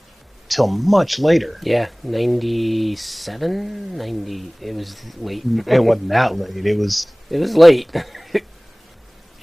till much later. Yeah, 97, 90. It was late. It wasn't that late. It was, It was late. it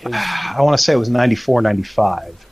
was, I want to say it was 94, 95.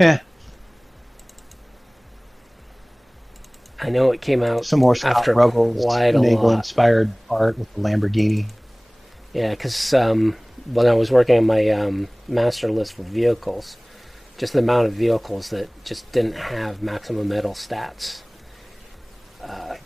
Yeah, I know it came out some more Scott after Ruggels quite a Nagel lot. inspired art with the Lamborghini. Yeah, because um, when I was working on my um, master list for vehicles, just the amount of vehicles that just didn't have maximum metal stats.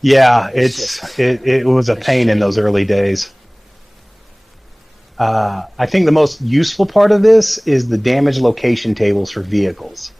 Yeah, It's just it, it was a a pain in those early days. Uh, I think the most useful part of this is the damage location tables for vehicles.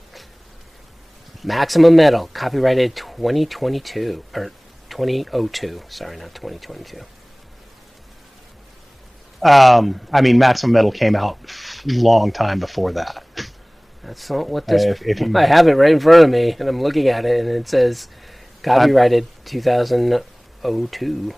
Maximum metal, copyrighted 2022 or 2002. Sorry, not 2022. Um, I mean, Maximum Metal came out long time before that. That's not what this. Uh, if- if you- I have it right in front of me, and I'm looking at it, and it says copyrighted 2002.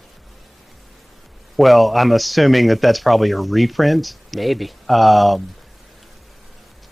Well, I'm assuming that that's probably a reprint. Maybe. Um,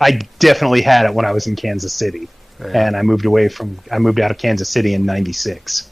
I definitely had it when I was in Kansas City, Yeah. and I moved away from. I moved out of Kansas City in '96.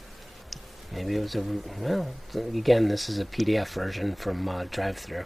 Maybe it was a well. Again, this is a PDF version from uh, drive-through.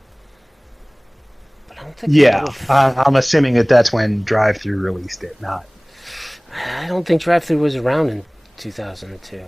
But I don't think. Yeah, I, I'm assuming that that's when Drive Through released it, not I don't think drive-through was around in 2002.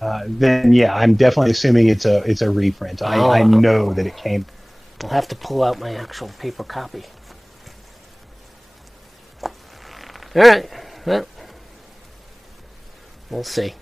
uh, then yeah, I'm definitely assuming it's a it's a reprint. I, I Oh. know that it came. I'll have to pull out my actual paper copy. All right. Well, we'll see.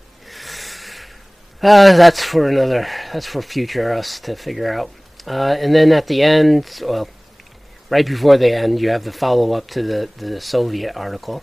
Uh, that's for another. That's for future us to figure out. Uh, and then at the end, well, right before the end, you have the follow up to the the Soviet article,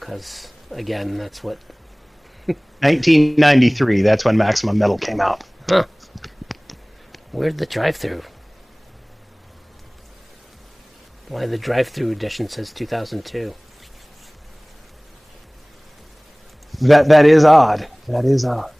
because again, that's what 1993. That's when Maximum Metal came out. Where'd the drive-through? Why the drive-through edition says 2002? That that is odd. That is odd.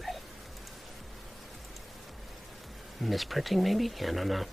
Misprinting, maybe? I don't know.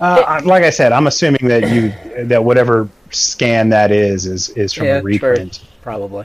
Uh, I- like I said, I'm assuming that you that whatever scan that is is is from Yeah, a reprint. sure. Probably.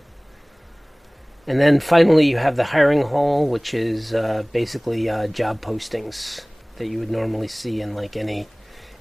And then finally, you have the hiring hall, which is uh, basically uh, job postings that you would normally see in like any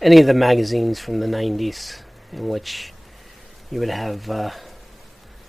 any of the magazines from the 90s, in which you would have uh,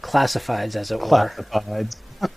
classifieds, as it were,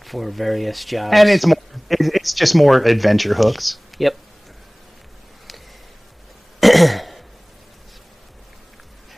for various jobs. And it's more, it's just more adventure hooks. Yep.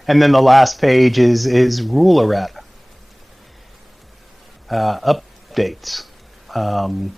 And then the last page is is ruler rep uh, updates. Um,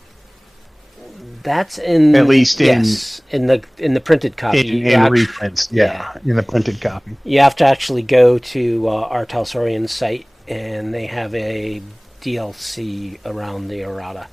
That's in At least in- yes, in the in the printed copy. in, in reprints, yeah, in the printed copy. You have to actually go to uh, Talsorian's site, and they have a DLC around the errata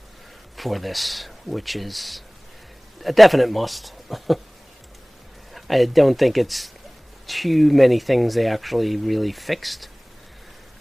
for this, which is a definite must. I don't think it's too many things they actually really fixed.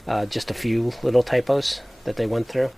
Uh, just a few little typos that they went through.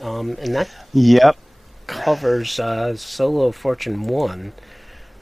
Um, and that Yep. Covers uh, Solo Fortune One,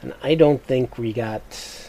and I don't think we got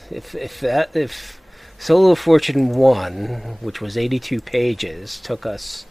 if if that if Solo Fortune One, which was 82 pages, took us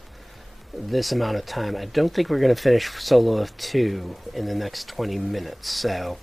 this amount of time. I don't think we're going to finish Solo of Two in the next 20 minutes. So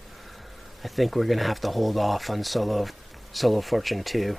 I think we're going to have to hold off on Solo Solo Fortune Two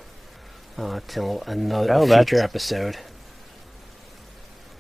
uh, till another that's- future episode.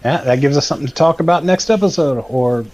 Yeah, that gives us something to talk about next episode or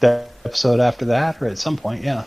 the episode after that or at some point, yeah.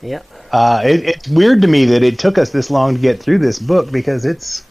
Yeah. Uh, it, it's weird to me that it took us this long to get through this book because it's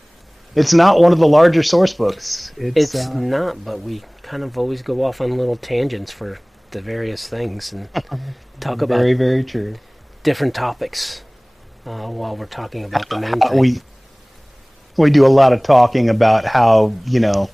it's not one of the larger source books. It's, It's uh, not, but we kind of always go off on little tangents for the various things and talk about very very true. different topics uh, while we're talking about the main Uh, thing. we we do a lot of talking about how you know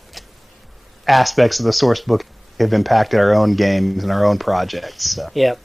aspects of the source book have impacted our own games and our own projects. So. Yep.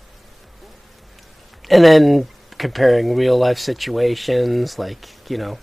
And then comparing real life situations, like you know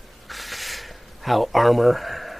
how armor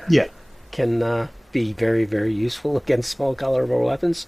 Yeah. can uh, be very very useful against small caliber weapons.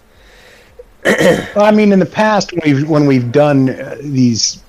Well, I mean, in the past, when we've when we've done uh, these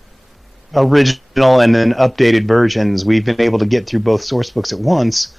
original and then updated versions, we've been able to get through both source books at once,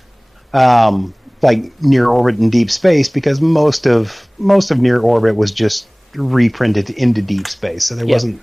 um, like Near Orbit and Deep Space, because most of most of Near Orbit was just reprinted into Deep Space, so there Yeah. wasn't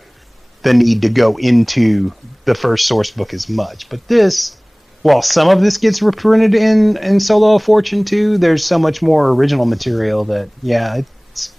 the need to go into the first source book as much. But this, while some of this gets reprinted in in Solo of Fortune too, there's so much more original material that yeah, it's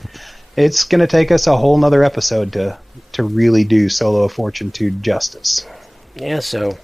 it's going to take us a whole nother episode to to really do Solo of Fortune 2 justice. Yeah, so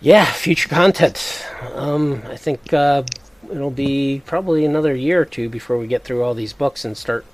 yeah, future content. Um, I think uh, it'll be probably another year or two before we get through all these books and start.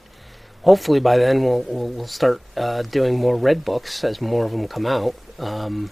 Hopefully, by then we'll we'll, we'll start uh, doing more red books as more of them come out. Um,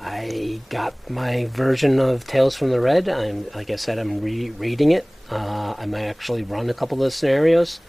I got my version of Tales from the Red. I'm like I said, I'm rereading it. Uh, I might actually run a couple of the scenarios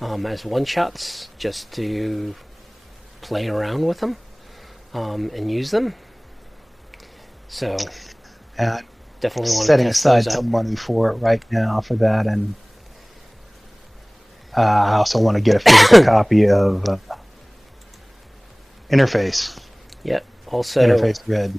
um, as one shots just to play around with them um, and use them. So Uh, definitely want setting aside some money for it right now for that, and uh, I also want to get a physical copy of uh, Interface. Yep. Also, Interface Red.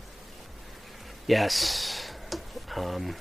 yes. Um,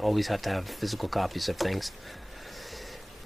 always have to have physical copies of things.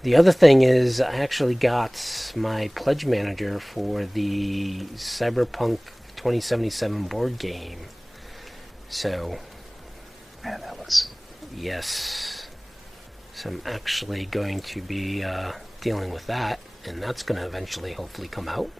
The other thing is, I actually got my pledge manager for the Cyberpunk 2077 board game. So, Man, that looks. yes. So, I'm actually going to be uh, dealing with that, and that's going to eventually hopefully come out.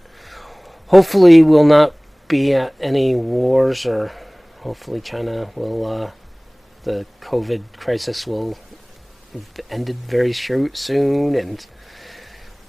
Hopefully, we'll not be at any wars, or hopefully, China will, uh, the COVID crisis will ended very soon, and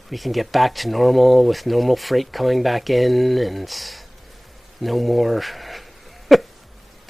we can get back to normal with normal freight coming back in, and no more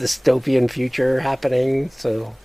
dystopian future happening. So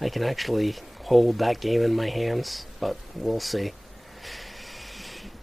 I can actually hold that game in my hands, but we'll see.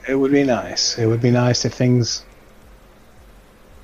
It would be nice. It would be nice if things.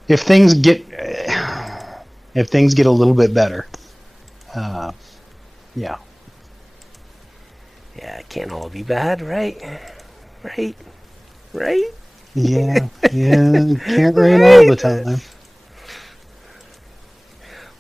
If things get. If things get a little bit better. Uh, yeah. Yeah, it can't all be bad, right? Right? Right? Yeah. Yeah. Can't rain all the time.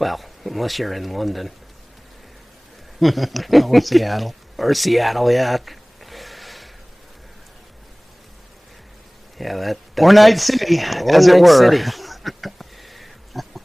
Well, unless you're in London or Seattle. or Seattle, yeah. Yeah, that. that Or Night City, as it were.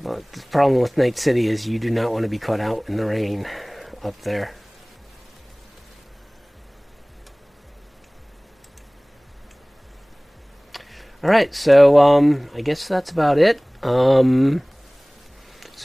Well, the problem with Night City is you do not want to be caught out in the rain up there. All right, so um, I guess that's about it. Um,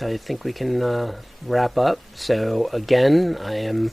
so I think we can uh, wrap up. So again, I am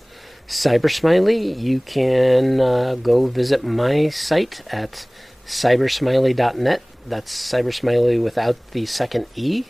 Cyber Smiley. You can uh, go visit my site at cybersmiley.net. That's Cyber Smiley without the second E.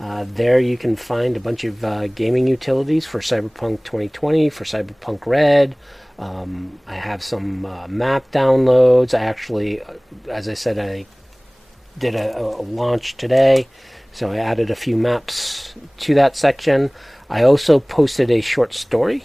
Uh, there you can find a bunch of uh, gaming utilities for Cyberpunk 2020, for Cyberpunk Red. Um, I have some uh, map downloads. I actually, uh, as I said, I did a, a launch today, so I added a few maps to that section. I also posted a short story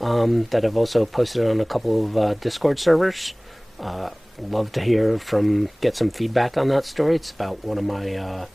um, that I've also posted on a couple of uh, Discord servers. Uh, love to hear from, get some feedback on that story. It's about one of my uh,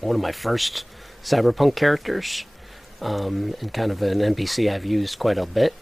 one of my first cyberpunk characters, um, and kind of an NPC I've used quite a bit.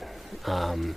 Um,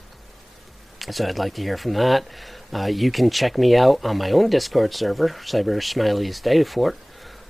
so I'd like to hear from that. Uh, you can check me out on my own Discord server, Cyber Smiley's Data Fort.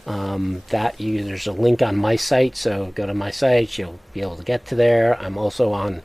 Um, that you there's a link on my site, so go to my site. You'll be able to get to there. I'm also on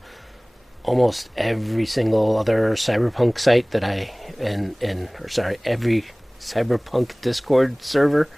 almost every single other cyberpunk site that I and and or sorry every cyberpunk Discord server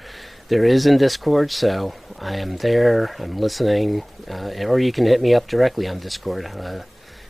there is in Discord. So I am there. I'm listening, uh, or you can hit me up directly on Discord uh,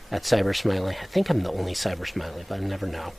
at Cyber Smiley. I think I'm the only Cyber Smiley, but I never know.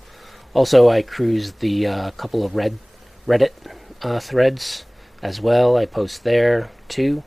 Also, I cruise the uh, couple of red Reddit uh, threads as well. I post there too.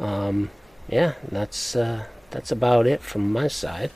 Um, yeah, that's uh, that's about it from my side.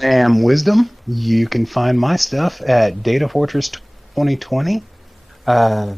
I am Wisdom. You can find my stuff at Data Fortress 2020, uh,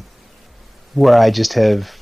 where I just have,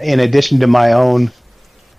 in addition to my own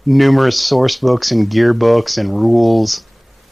numerous source books and gear books and rules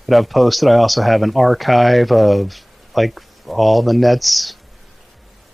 that I've posted, I also have an archive of like all the net's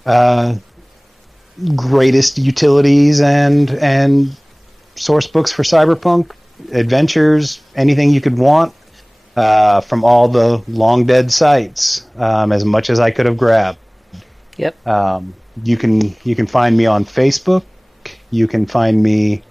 uh, greatest utilities and and source books for Cyberpunk adventures, anything you could want uh, from all the long dead sites, um, as much as I could have grabbed. Yep. Um, you can you can find me on Facebook. You can find me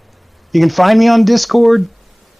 you can find me on Discord,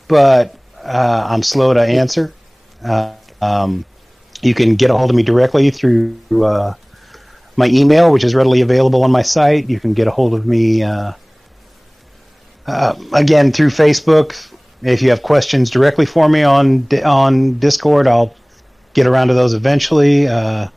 but uh, I'm slow to answer. Uh, um, you can get a hold of me directly through uh, my email, which is readily available on my site. You can get a hold of me uh, uh, again through Facebook. If you have questions directly for me on on Discord, I'll get around to those eventually. Uh,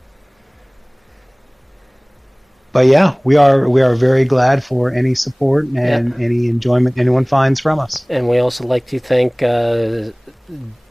but yeah, we are we are very glad for any support and any enjoyment anyone finds from us. And we also like to thank uh,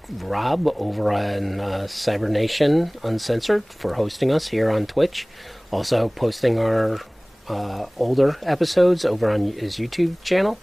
Rob over on uh, Cyber Nation Uncensored for hosting us here on Twitch. Also posting our uh, older episodes over on his YouTube channel.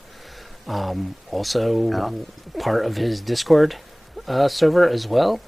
Um, also Yeah. part of his Discord uh, server as well.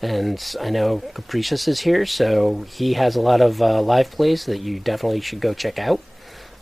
And I know Capricious is here, so he has a lot of uh, live plays that you definitely should go check out.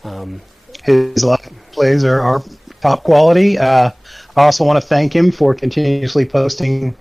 Um, His live plays are, are top quality. Uh, I also want to thank him for continuously posting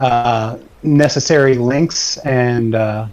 uh, necessary links and uh,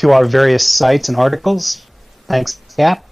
to our various sites and articles. Thanks, Cap.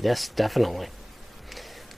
Yes, definitely.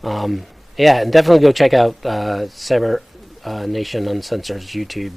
Um, yeah, and definitely go check out uh, Cyber uh, Nation Uncensored's YouTube.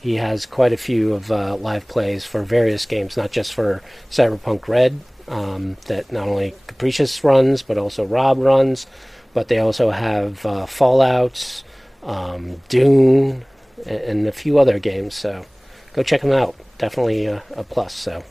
He has quite a few of uh, live plays for various games, not just for Cyberpunk Red, um, that not only Capricious runs, but also Rob runs. But they also have uh, Fallouts, um, Dune, and, and a few other games. So go check them out. Definitely a, a plus. So,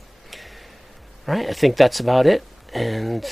right, I think that's about it and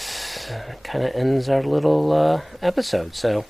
kind of ends our little uh, episode. So,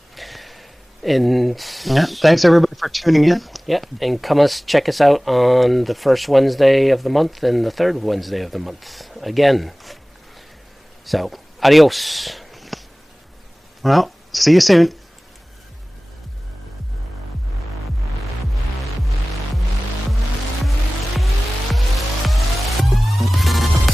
and Yeah, thanks everybody for tuning in. yeah, and come us check us out on the first Wednesday of the month and the third Wednesday of the month again. So, adios. Well, see you soon.